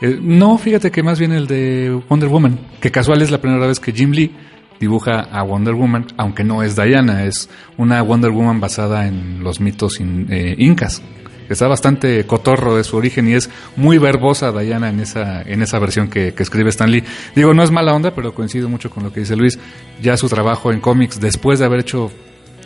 eh, no, fíjate que más bien el de Wonder Woman, que casual es la primera vez que Jim Lee dibuja a Wonder Woman, aunque no es Diana, es una Wonder Woman basada en los mitos in, eh, incas. Está bastante cotorro de su origen y es muy verbosa Diana en esa, en esa versión que, escribe Stan Lee. Digo, no es mala onda, pero coincido mucho con lo que dice Luis. Ya su trabajo en cómics, después de haber hecho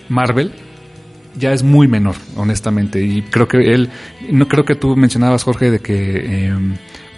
Marvel, ya es muy menor, honestamente. Y creo que él, no creo que tú mencionabas, Jorge, de que eh,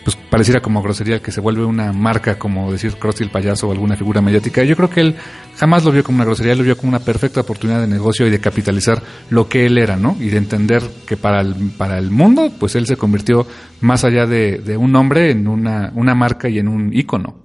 pues pareciera como grosería que se vuelve una marca, como decir Krusty el payaso o alguna figura mediática. Yo creo que él jamás lo vio como una grosería, lo vio como una perfecta oportunidad de negocio y de capitalizar lo que él era, ¿no? Y de entender que para el, para el mundo, pues él se convirtió más allá de, un nombre en una, una marca y en un ícono.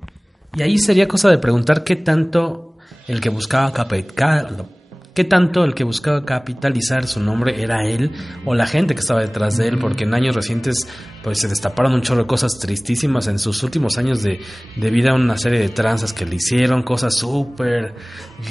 Y ahí sería cosa de preguntar qué tanto el que buscaba capital, qué tanto el que buscaba capitalizar su nombre era él o la gente que estaba detrás de él, porque en años recientes pues se destaparon un chorro de cosas tristísimas en sus últimos años de, de vida, una serie de tranzas que le hicieron, cosas súper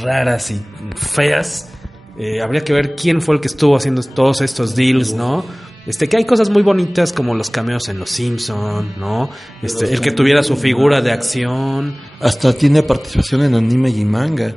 raras y feas. Eh, habría que ver quién fue el que estuvo haciendo todos estos deals, ¿no? Este, que hay cosas muy bonitas como los cameos en Los Simpson, ¿no? Este, el que tuviera su figura de acción. Hasta tiene participación en anime y manga,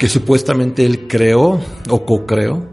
que supuestamente él creó o co-creó.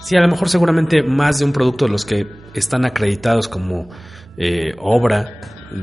Sí, a lo mejor seguramente más de un producto de los que están acreditados como eh, obra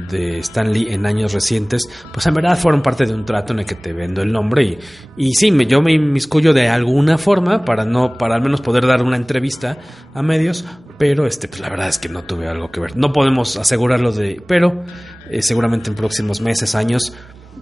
de Stan Lee en años recientes, pues en verdad fueron parte de un trato en el que te vendo el nombre y, y sí, me, yo me inmiscuyo de alguna forma para no, para al menos poder dar una entrevista a medios, pero este, pues la verdad es que no tuve algo que ver. No podemos asegurarlo de, pero eh, seguramente en próximos meses, años,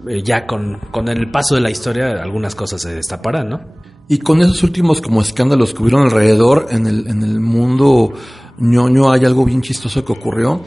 eh, ya con, con el paso de la historia, algunas cosas se destaparán, ¿no? Y con esos últimos como escándalos que hubieron alrededor en el, en el mundo ñoño hay algo bien chistoso que ocurrió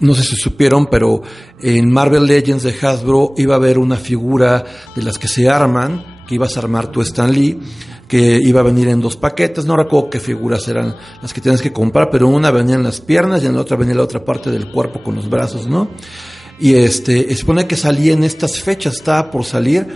no sé si supieron, pero en Marvel Legends de Hasbro iba a haber una figura de las que se arman, que ibas a armar tu Stan Lee, que iba a venir en dos paquetes, no recuerdo qué figuras eran las que tienes que comprar, pero una venía en las piernas y en la otra venía la otra parte del cuerpo con los brazos, ¿no? Y este, supone que salía en estas fechas, estaba por salir,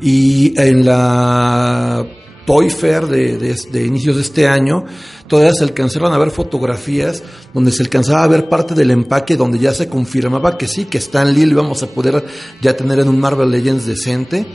y en la Toy Fair de, de, de inicios de este año, todavía se alcanzaron a ver fotografías donde se alcanzaba a ver parte del empaque donde ya se confirmaba que sí, que Stan Lee lo íbamos a poder ya tener en un Marvel Legends decente.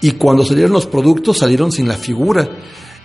Y cuando salieron los productos salieron sin la figura.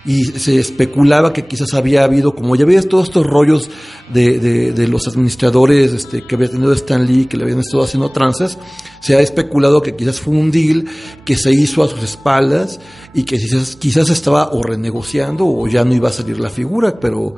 Y se especulaba que quizás había habido, como ya veías todos estos rollos de, de, de los administradores este, que había tenido Stan Lee, que le habían estado haciendo tranzas, se ha especulado que quizás fue un deal que se hizo a sus espaldas y que quizás, quizás estaba o renegociando o ya no iba a salir la figura, pero,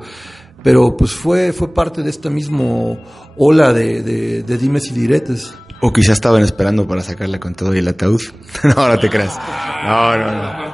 pero pues fue, fue parte de esta mismo ola de, de, de dimes y diretes. O quizás estaban esperando para sacarla con todo y el ataúd. no, no te creas. No, no, no.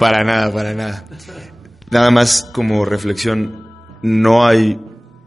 Para nada, para nada. Nada más como reflexión, no hay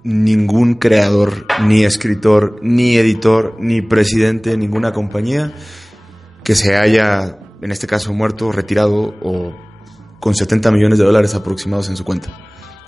ningún creador, ni escritor, ni editor, ni presidente de ninguna compañía que se haya, en este caso, muerto, retirado o con 70 millones de dólares aproximados en su cuenta.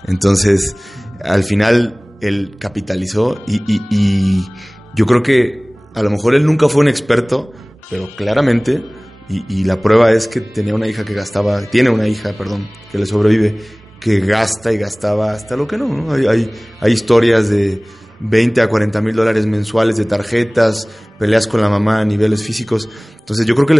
Entonces, al final, él capitalizó y, y, y yo creo que a lo mejor él nunca fue un experto, pero claramente, y, la prueba es que tenía una hija que gastaba, tiene una hija, perdón, que le sobrevive, que gasta y gastaba hasta lo que no, ¿no? Hay, hay, hay historias de 20 a 40 mil dólares mensuales de tarjetas, peleas con la mamá a niveles físicos. Entonces yo creo que él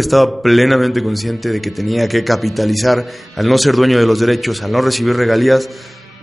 estaba plenamente consciente de que tenía que capitalizar al no ser dueño de los derechos, al no recibir regalías,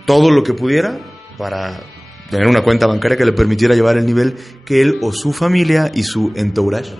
todo lo que pudiera para tener una cuenta bancaria que le permitiera llevar el nivel que él o su familia y su entourage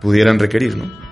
pudieran requerir, ¿no?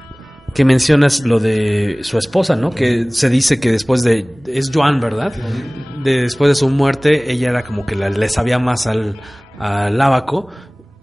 Que mencionas lo de su esposa, ¿no? Que se dice que después de... Es Joan, ¿verdad? De, después de su muerte, ella era como que la, le sabía más al, al abaco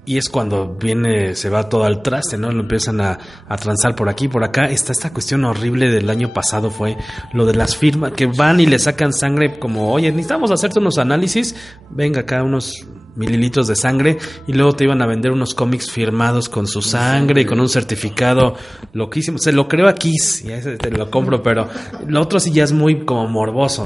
y es cuando viene, se va todo al traste, ¿no? Lo empiezan a, a transar por aquí, por acá. Está esta cuestión horrible del año pasado, fue lo de las firmas, que van y le sacan sangre como, oye, necesitamos hacerte unos análisis, venga acá unos mililitros de sangre y luego te iban a vender unos cómics firmados con su sangre y con un certificado loquísimo. Se lo creo a Kiss, y a ese te lo compro, pero lo otro sí ya es muy como morboso,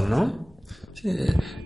¿no?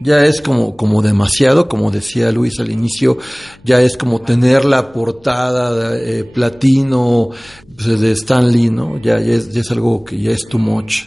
Ya es como, como demasiado, como decía Luis al inicio, ya es como tener la portada eh, platino pues, de Stanley, ¿no? Ya, ya, es, ya es algo que ya es too much.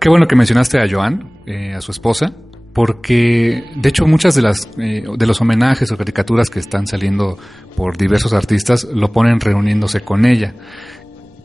Qué bueno que mencionaste a Joan, eh, a su esposa, porque de hecho muchas de las eh, de los homenajes o caricaturas que están saliendo por diversos artistas lo ponen reuniéndose con ella.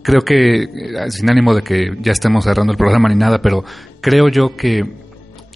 Creo que eh, sin ánimo de que ya estemos cerrando el programa ni nada, pero creo yo que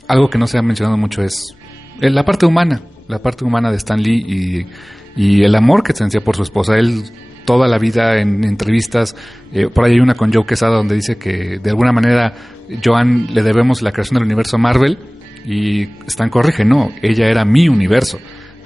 algo que no se ha mencionado mucho es eh, la parte humana, la parte humana de Stan Lee y, el amor que sentía por su esposa. Él toda la vida en entrevistas, eh, por ahí hay una con Joe Quesada donde dice que de alguna manera Joan le debemos la creación del universo Marvel y Stan corrige, no, ella era mi universo.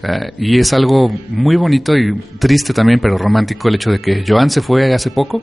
Uh, y es algo muy bonito y triste también, pero romántico el hecho de que Joan se fue hace poco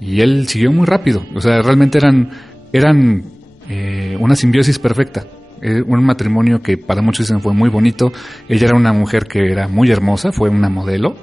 y él siguió muy rápido. O sea, realmente eran, eran eh, una simbiosis perfecta. Eh, un matrimonio que para muchos dicen fue muy bonito. Ella era una mujer que era muy hermosa, fue una modelo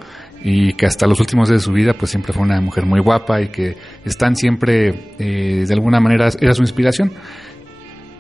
y que hasta los últimos días de su vida pues siempre fue una mujer muy guapa y que están siempre eh, de alguna manera era su inspiración.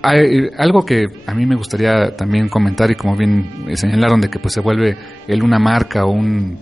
Hay, algo que a mí me gustaría también comentar y como bien señalaron de que pues se vuelve él una marca o un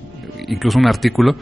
incluso un artículo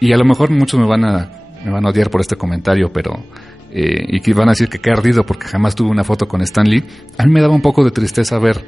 y a lo mejor muchos me van a me van a odiar por este comentario pero eh, y que van a decir que qué ardido porque jamás tuve una foto con Stan Lee, a mí me daba un poco de tristeza ver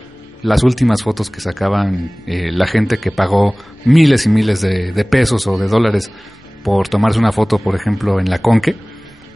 las últimas fotos que sacaban eh, la gente que pagó miles y miles de, pesos o de dólares por tomarse una foto, por ejemplo, en la Conque,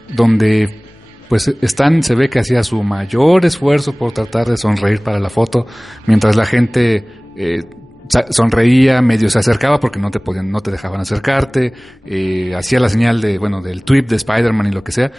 donde pues Stan se ve que hacía su mayor esfuerzo por tratar de sonreír para la foto, mientras la gente eh, sonreía, medio se acercaba porque no te podían, no te dejaban acercarte, eh, hacía la señal de, bueno, del tweet de Spider-Man y lo que sea,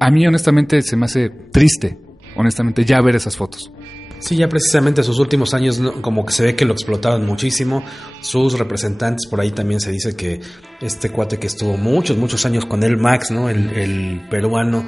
a mí honestamente se me hace triste, honestamente, ya ver esas fotos. Sí, ya precisamente sus últimos años como que se ve que lo explotaban muchísimo. Sus representantes por ahí también se dice que este cuate que estuvo muchos, muchos años con él, Max, ¿no? El, peruano,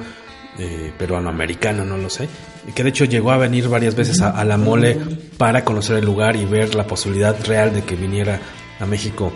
eh, peruano-americano, no lo sé. Que de hecho llegó a venir varias veces a la mole para conocer el lugar y ver la posibilidad real de que viniera a México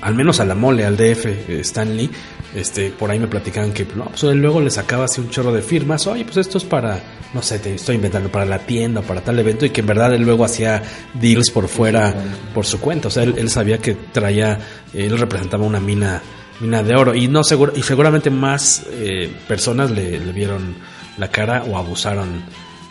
al menos a la mole, al DF, eh, Stanley, este, por ahí me platicaban que no, pues luego le sacaba así un chorro de firmas, oye, pues esto es para, no sé, te estoy inventando, para la tienda, para tal evento, y que en verdad él luego hacía deals por fuera, por su cuenta, o sea, él, él sabía que traía, él representaba una mina, mina de oro, y no seguro, y seguramente más eh, personas le, le, vieron la cara o abusaron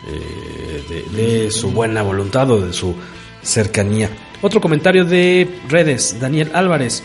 eh, de, de su buena voluntad o de su cercanía. Otro comentario de redes, Daniel Álvarez.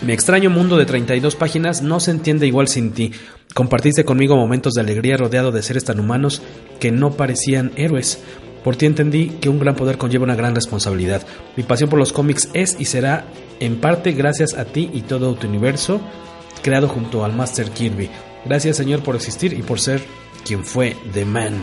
Mi extraño mundo de 32 páginas no se entiende igual sin ti. Compartiste conmigo momentos de alegría rodeado de seres tan humanos que no parecían héroes. Por ti entendí que un gran poder conlleva una gran responsabilidad. Mi pasión por los cómics es y será en parte gracias a ti y todo tu universo creado junto al Master Kirby. Gracias Señor por existir y por ser quien fue The Man.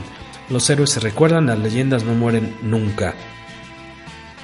Los héroes se recuerdan, las leyendas no mueren nunca.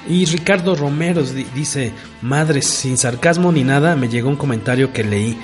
Y Ricardo Romero dice, madre, sin sarcasmo ni nada, me llegó un comentario que leí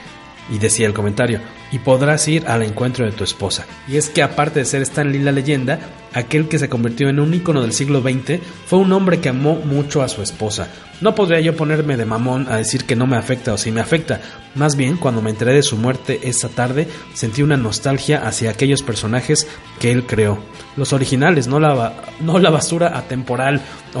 y decía el comentario, y podrás ir al encuentro de tu esposa. Y es que aparte de ser Stanley la leyenda, aquel que se convirtió en un ícono del siglo XX fue un hombre que amó mucho a su esposa. No podría yo ponerme de mamón a decir que no me afecta o si me afecta. Más bien, cuando me enteré de su muerte esa tarde, sentí una nostalgia hacia aquellos personajes que él creó. Los originales, no la, no la basura atemporal o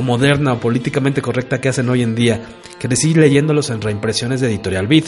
moderna o políticamente correcta que hacen hoy en día. Crecí leyéndolos en reimpresiones de Editorial Beat,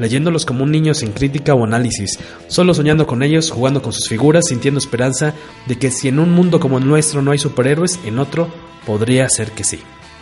leyéndolos como un niño sin crítica o análisis, solo soñando con ellos, jugando con sus figuras, sintiendo esperanza de que si en un mundo como el nuestro no hay superhéroes, en otro podría ser que sí.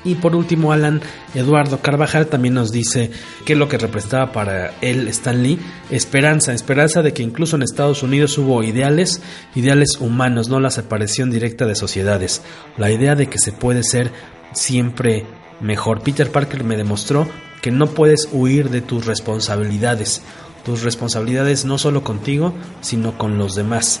Y por último, Alan Eduardo Carvajal también nos dice que es lo que representaba para él Stan Lee, esperanza, esperanza de que incluso en Estados Unidos hubo ideales, ideales humanos, no la separación directa de sociedades, la idea de que se puede ser siempre mejor. Peter Parker me demostró que no puedes huir de tus responsabilidades, tus responsabilidades no solo contigo, sino con los demás.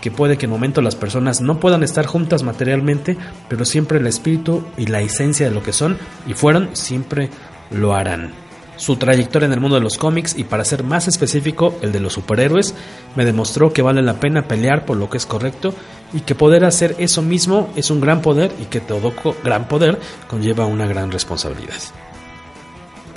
Que puede que en momento las personas no puedan estar juntas materialmente, pero siempre el espíritu y la esencia de lo que son y fueron siempre lo harán. Su trayectoria en el mundo de los cómics y para ser más específico el de los superhéroes me demostró que vale la pena pelear por lo que es correcto y que poder hacer eso mismo es un gran poder y que todo gran poder conlleva una gran responsabilidad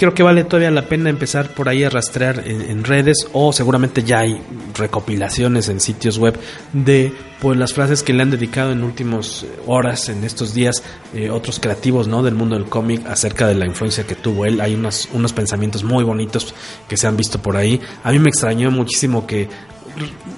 creo que vale todavía la pena empezar por ahí a rastrear en, redes o seguramente ya hay recopilaciones en sitios web de pues las frases que le han dedicado en últimas horas en estos días eh, otros creativos no del mundo del cómic acerca de la influencia que tuvo él. Hay unos unos pensamientos muy bonitos que se han visto por ahí. A mí me extrañó muchísimo que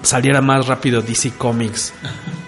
saliera más rápido DC Comics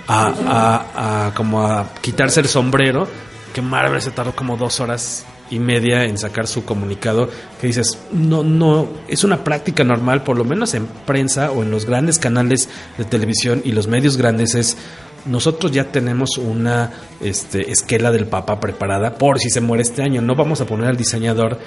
a como a quitarse el sombrero que Marvel se tardó como dos horas y media en sacar su comunicado que dices, no, no, es una práctica normal, por lo menos en prensa o en los grandes canales de televisión y los medios grandes es, nosotros ya tenemos una este, esquela del Papa preparada por si se muere este año, no vamos a poner al diseñador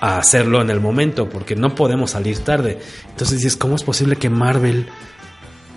a hacerlo en el momento porque no podemos salir tarde. Entonces dices, ¿cómo es posible que Marvel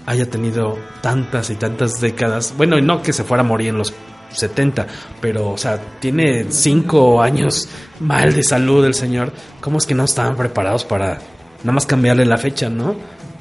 haya tenido tantas y tantas décadas? Bueno, y no que se fuera a morir en los 70, pero, o sea, tiene 5 años mal de salud el señor. ¿Cómo es que no estaban preparados para nada más cambiarle la fecha, no?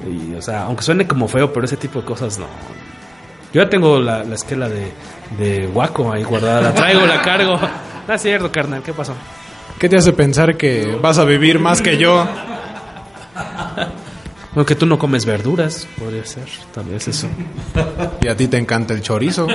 Y, o sea, aunque suene como feo, pero ese tipo de cosas no. Yo ya tengo la, la esquela de, de Waco ahí guardada, la traigo, la cargo. No es cierto, carnal, ¿qué pasó? ¿Qué te hace pensar que vas a vivir más que yo? Porque tú no comes verduras, podría ser, tal vez eso. Y a ti te encanta el chorizo.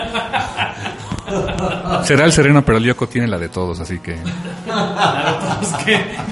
Será el sereno, pero el Yoko tiene la de todos, así que.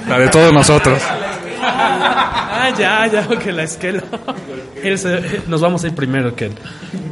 La de todos nosotros. Ah, ya, ya, que la esquela. Nos vamos a ir primero que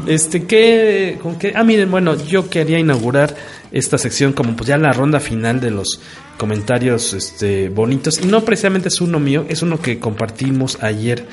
Este, ¿qué, con qué? Ah, miren, bueno, yo quería inaugurar esta sección como pues ya la ronda final de los comentarios este, bonitos. Y no precisamente es uno mío, es uno que compartimos ayer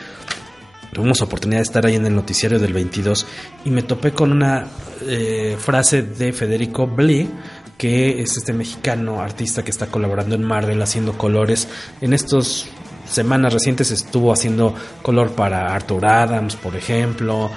tuvimos oportunidad de estar ahí en el noticiario del 22 y me topé con una eh, frase de Federico Blee que es este mexicano artista que está colaborando en Marvel haciendo colores. En estos semanas recientes estuvo haciendo color para Arthur Adams, por ejemplo.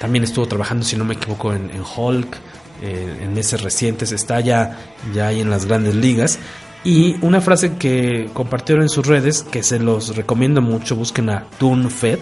También estuvo trabajando, si no me equivoco, en, Hulk. Eh, en meses recientes está ya, ya ahí en las grandes ligas. Y una frase que compartieron en sus redes, que se los recomiendo mucho, busquen a Fed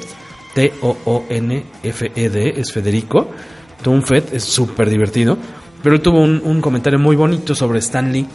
T-O-O-N-F-E-D, es Federico. Tunfet es súper divertido. Pero tuvo un, comentario muy bonito sobre Stanley,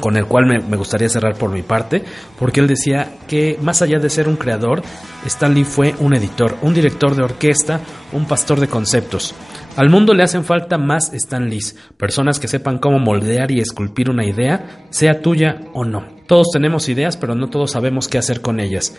con el cual me, me, gustaría cerrar por mi parte, porque él decía que más allá de ser un creador, Stanley fue un editor, un director de orquesta, un pastor de conceptos. Al mundo le hacen falta más Stanleys, personas que sepan cómo moldear y esculpir una idea, sea tuya o no. Todos tenemos ideas, pero no todos sabemos qué hacer con ellas.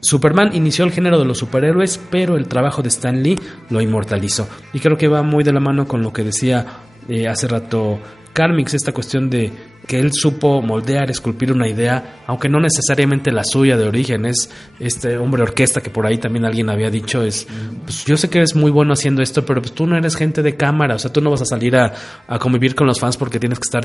Superman inició el género de los superhéroes, pero el trabajo de Stan Lee lo inmortalizó. Y creo que va muy de la mano con lo que decía eh, hace rato Carmix, esta cuestión de que él supo moldear, esculpir una idea, aunque no necesariamente la suya de origen, es este hombre orquesta que por ahí también alguien había dicho, es, pues yo sé que eres muy bueno haciendo esto, pero pues tú no eres gente de cámara, o sea, tú no vas a salir a, a convivir con los fans porque tienes que estar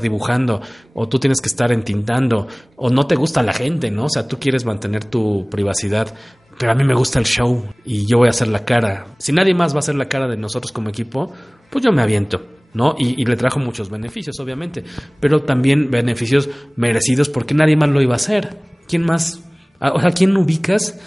dibujando, o tú tienes que estar entintando, o no te gusta la gente, ¿no? O sea, tú quieres mantener tu privacidad, pero a mí me gusta el show y yo voy a hacer la cara. Si nadie más va a hacer la cara de nosotros como equipo, pues yo me aviento. ¿No? Y, le trajo muchos beneficios, obviamente, pero también beneficios merecidos porque nadie más lo iba a hacer. ¿Quién más? Ah, o sea, ¿quién ubicas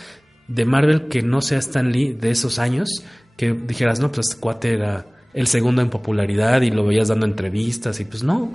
de Marvel que no sea Stan Lee de esos años? Que dijeras, no, pues este cuate era el segundo en popularidad y lo veías dando entrevistas y pues no.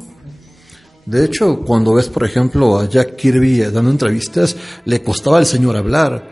De hecho, cuando ves, por ejemplo, a Jack Kirby dando entrevistas, le costaba al señor hablar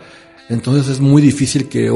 entonces es muy difícil que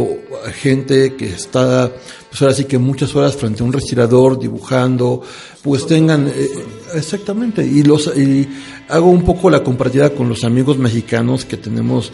gente que está, pues ahora sí que muchas horas frente a un respirador dibujando, pues tengan, eh, exactamente, y los, y hago un poco la comparativa con los amigos mexicanos que tenemos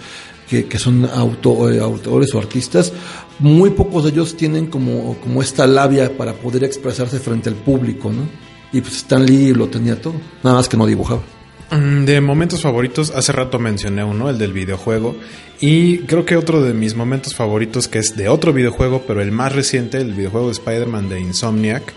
que, que son auto, eh, autores o artistas, muy pocos de ellos tienen como, como esta labia para poder expresarse frente al público, ¿no? Y pues Stan Lee lo tenía todo, nada más que no dibujaba. Mm, de momentos favoritos, hace rato mencioné uno, el del videojuego. Y creo que otro de mis momentos favoritos, que es de otro videojuego, pero el más reciente, el videojuego de Spider-Man de Insomniac.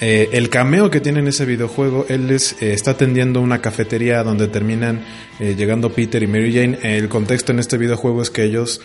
Eh, el cameo que tiene en ese videojuego, él es, eh, está atendiendo una cafetería donde terminan eh, llegando Peter y Mary Jane. El contexto en este videojuego es que ellos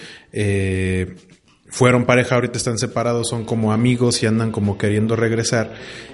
fueron pareja, ahorita están separados, son como amigos y andan como queriendo regresar.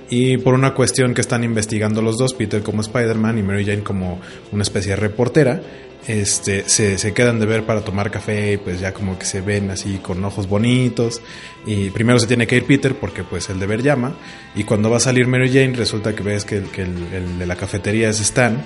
Y por una cuestión que están investigando los dos, Peter como Spider-Man y Mary Jane como una especie de reportera, este, se, se, quedan de ver para tomar café y pues ya como que se ven así con ojos bonitos. Y primero se tiene que ir Peter porque pues el deber llama. Y cuando va a salir Mary Jane resulta que ves que, que el, el de la cafetería es Stan.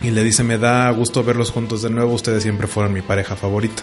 Y le dice, me da gusto verlos juntos de nuevo, ustedes siempre fueron mi pareja favorita.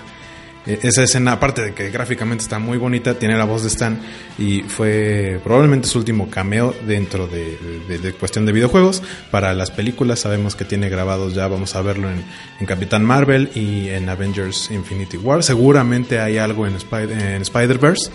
Esa escena, aparte de que gráficamente está muy bonita, tiene la voz de Stan y fue probablemente su último cameo dentro de, cuestión de videojuegos. Para las películas sabemos que tiene grabados ya, vamos a verlo en, en Capitán Marvel y en Avengers Infinity War. Seguramente hay algo en, en Spider-Verse.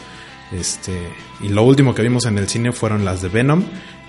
Este, y lo último que vimos en el cine fueron las de Venom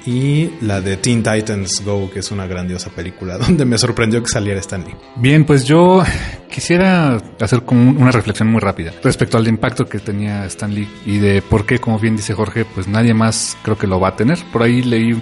y la de Teen Titans Go, que es una grandiosa película, donde me sorprendió que saliera Stanley. Bien, pues yo quisiera hacer como una reflexión muy rápida respecto al impacto que tenía Stanley y de por qué, como bien dice Jorge, pues nadie más creo que lo va a tener. Por ahí leí,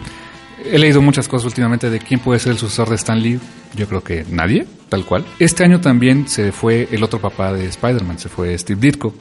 he leído muchas cosas últimamente de quién puede ser el sucesor de Stanley. Yo creo que nadie, tal cual. Este año también se fue el otro papá de Spider-Man, se fue Steve Ditko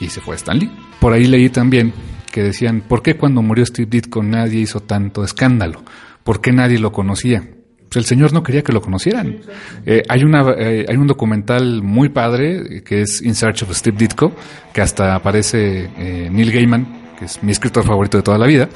y se fue Stanley. Por ahí leí también que decían, ¿por qué cuando murió Steve Ditko nadie hizo tanto escándalo? ¿Por qué nadie lo conocía? Pues el señor no quería que lo conocieran. Eh, hay, una, eh, hay un documental muy padre que es In Search of Steve Ditko, que hasta aparece eh, Neil Gaiman, que es mi escritor favorito de toda la vida,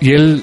y él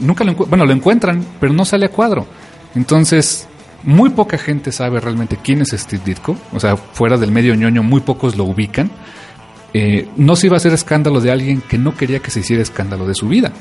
nunca lo, bueno, lo encuentran, pero no sale a cuadro. Entonces, muy poca gente sabe realmente quién es Steve Ditko, o sea, fuera del medio ñoño, muy pocos lo ubican. Eh, no se iba a hacer escándalo de alguien que no quería que se hiciera escándalo de su vida.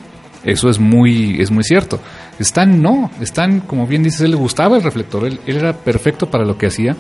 Eso es muy, es muy cierto. Stan no, Stan, como bien dices, él le gustaba el reflector, él, era perfecto para lo que hacía.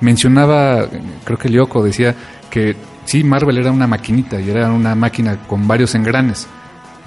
Mencionaba, creo que Lyoko decía que sí, Marvel era una maquinita y era una máquina con varios engranes,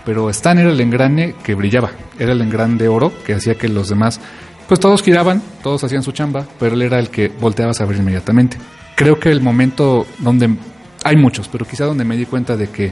pero Stan era el engrane que brillaba, era el engrane de oro que hacía que los demás, pues todos giraban, todos hacían su chamba, pero él era el que volteaba a saber inmediatamente. Creo que el momento donde hay muchos, pero quizá donde me di cuenta de que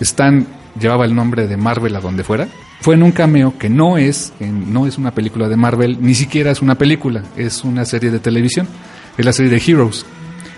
Stan llevaba el nombre de Marvel a donde fuera, fue en un cameo que no es, no es una película de Marvel, ni siquiera es una película, es una serie de televisión, es la serie de Heroes.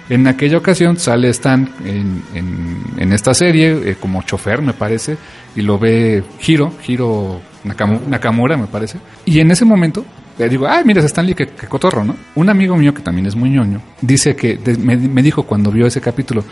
En aquella ocasión sale Stan en, esta serie eh, como chofer, me parece, y lo ve Hiro, Hiro Nakamura, me parece. Y en ese momento le digo, ay, mira, es Stanley, que, que, cotorro, ¿no? Un amigo mío que también es muy ñoño, dice que me dijo cuando vio ese capítulo,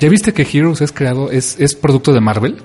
¿ya viste que Heroes es creado, es, es producto de Marvel?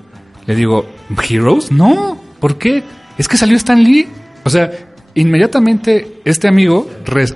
Le digo, ¿Heroes? No, ¿por qué? Es que salió Stan Lee. O sea, inmediatamente este amigo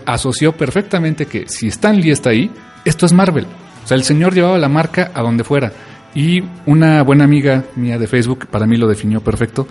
asoció perfectamente que si Stan Lee está ahí, esto es Marvel. O sea, el señor llevaba la marca a donde fuera. Y una buena amiga mía de Facebook, para mí lo definió perfecto,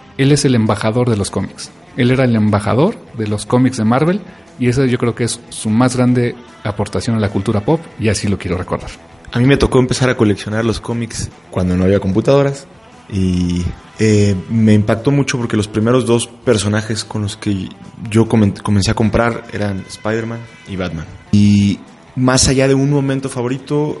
él es el embajador de los cómics. Él era el embajador de los cómics de Marvel y esa yo creo que es su más grande aportación a la cultura pop y así lo quiero recordar. A mí me tocó empezar a coleccionar los cómics cuando no había computadoras y eh, me impactó mucho porque los primeros dos personajes con los que yo comencé a comprar eran Spider-Man y Batman. Y más allá de un momento favorito,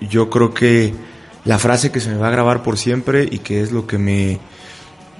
yo creo que la frase que se me va a grabar por siempre y que es lo que me,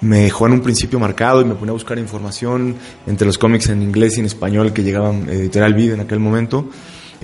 me dejó en un principio marcado y me ponía a buscar información entre los cómics en inglés y en español que llegaban editorial Vid en aquel momento,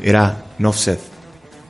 era said.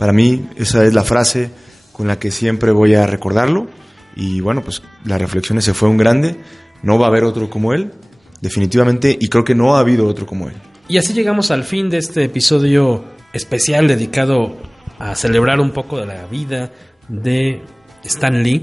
Para mí esa es la frase con la que siempre voy a recordarlo y bueno, pues la reflexión ese fue un grande, no va a haber otro como él, definitivamente, y creo que no ha habido otro como él. Y así llegamos al fin de este episodio especial dedicado a celebrar un poco de la vida de Stan Lee.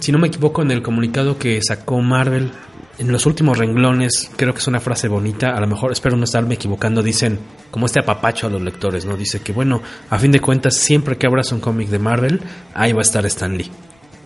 Si no me equivoco en el comunicado que sacó Marvel en los últimos renglones, creo que es una frase bonita, a lo mejor espero no estarme equivocando, dicen como este apapacho a los lectores, ¿no? Dice que bueno, a fin de cuentas, siempre que abras un cómic de Marvel, ahí va a estar Stan Lee.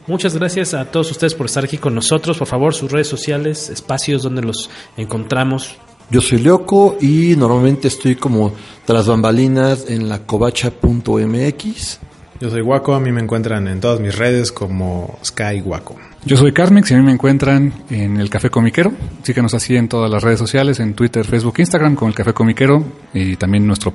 Muchas gracias a todos ustedes por estar aquí con nosotros. Por favor, sus redes sociales, espacios donde los encontramos. Yo soy Leoco y normalmente estoy como tras bambalinas en la covacha.mx. Yo soy Guaco, a mí me encuentran en todas mis redes como Sky Guaco. Yo soy Carmix y a mí me encuentran en el Café Comiquero. Síguenos así en todas las redes sociales, en Twitter, Facebook, Instagram con el Café Comiquero y también nuestro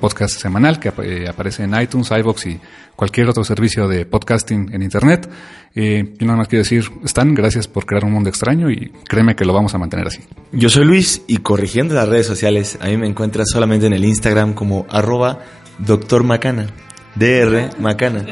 podcast semanal que eh, aparece en iTunes, iBox y cualquier otro servicio de podcasting en Internet. Eh, nada más quiero decir, Stan, gracias por crear un mundo extraño y créeme que lo vamos a mantener así. Yo soy Luis y corrigiendo las redes sociales, a mí me encuentras solamente en el Instagram como arroba doctor Macana. DR Macana.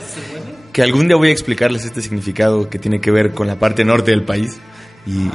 Que algún día voy a explicarles este significado que tiene que ver con la parte norte del país y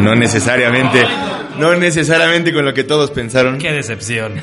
no necesariamente no necesariamente con lo que todos pensaron. Qué decepción.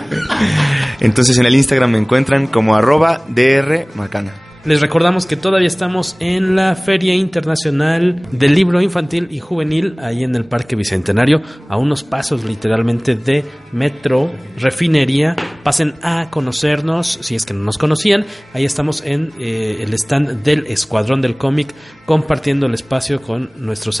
Entonces en el Instagram me encuentran como arroba DR Macana. Les recordamos que todavía estamos en la Feria Internacional del Libro Infantil y Juvenil, ahí en el Parque Bicentenario, a unos pasos literalmente de Metro Refinería. Pasen a conocernos, si es que no nos conocían. Ahí estamos en eh, el stand del Escuadrón del Cómic, compartiendo el espacio con nuestros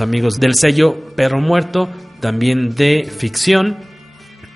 amigos del sello Perro Muerto, también de ficción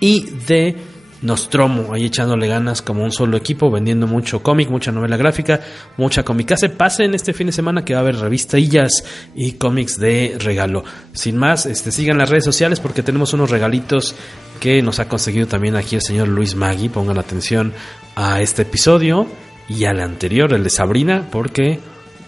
y de Nostromo, ahí echándole ganas como un solo equipo, vendiendo mucho cómic, mucha novela gráfica, mucha comicase. Pasen este fin de semana que va a haber revistillas y cómics de regalo. Sin más, este, sigan las redes sociales porque tenemos unos regalitos que nos ha conseguido también aquí el señor Luis Magui. Pongan atención a este episodio y al anterior, el de Sabrina, porque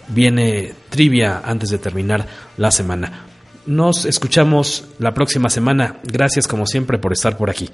viene trivia antes de terminar la semana. Nos escuchamos la próxima semana. Gracias como siempre por estar por aquí.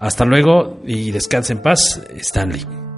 Hasta luego y descanse en paz, Stanley.